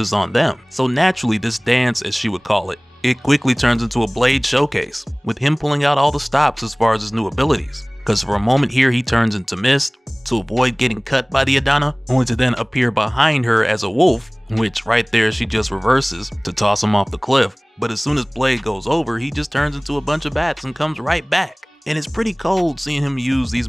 is on them. So naturally this dance, as she would call it, it quickly turns into a Blade showcase, with him pulling out all the stops as far as his new abilities. Cause for a moment here he turns into mist to avoid getting cut by the Adana, only to then appear behind her as a wolf, which right there she just reverses to toss him off the cliff. But as soon as Blade goes over, he just turns into a bunch of bats and comes right back. And it's pretty cold seeing him use these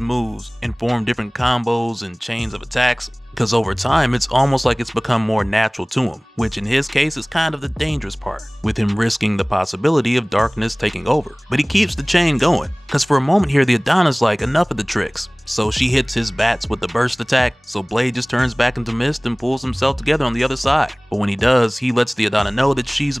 moves and form different combos and chains of attacks because over time it's almost like it's become more natural to him, which in his case is kind of the dangerous part, with him risking the possibility of darkness taking over. But he keeps the chain going, because for a moment here the Adana's like enough of the tricks, so she hits his bats with the burst attack, so Blade just turns back into mist and pulls himself together on the other side. But when he does, he lets the Adana know that she's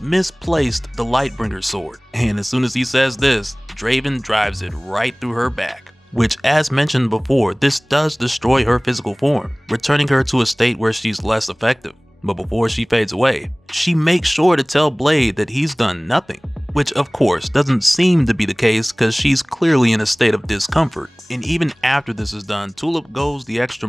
misplaced the Lightbringer sword, and as soon as he says this, Draven drives it right through her back which as mentioned before, this does destroy her physical form, returning her to a state where she's less effective. But before she fades away, she makes sure to tell Blade that he's done nothing, which of course doesn't seem to be the case because she's clearly in a state of discomfort. And even after this is done, Tulip goes the extra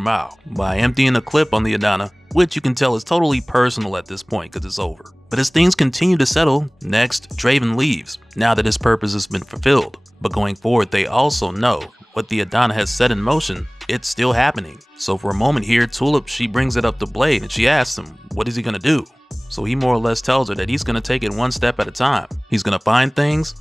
mile by emptying a clip on the Adana, which you can tell is totally personal at this point because it's over. But as things continue to settle, next, Draven leaves, now that his purpose has been fulfilled. But going forward, they also know what the Adana has set in motion, it's still happening. So for a moment here, Tulip, she brings it up to Blade and she asks him, what is he gonna do? So he more or less tells her that he's gonna take it one step at a time. He's gonna find things,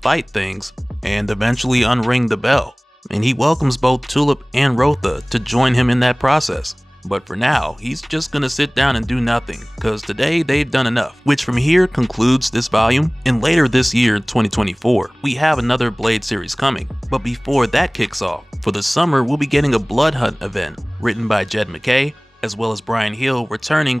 fight things, and eventually unring the bell. And he welcomes both Tulip and Rotha to join him in that process. But for now, he's just gonna sit down and do nothing, cause today they've done enough. Which from here concludes this volume, and later this year, 2024, we have another Blade series coming. But before that kicks off, for the summer we'll be getting a Blood Hunt event, written by Jed MacKay, as well as Bryan Hill returning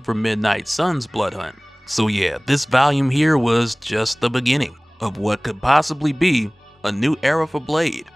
for Midnight Suns Blood Hunt. So yeah, this volume here was just the beginning of what could possibly be a new era for Blade.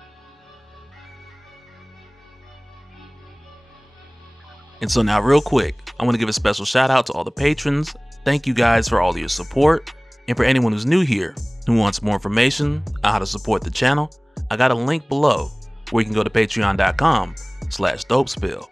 And so now real quick, I want to give a special shout out to all the patrons. Thank you guys for all your support. And for anyone who's new here who wants more information on how to support the channel, I got a link below where you can go to patreon.com slash dopespill.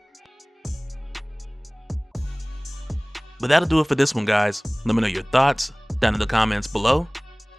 But that'll do it for this one, guys. Let me know your thoughts down in the comments below,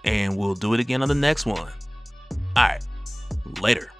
and we'll do it again on the next one. Alright, later.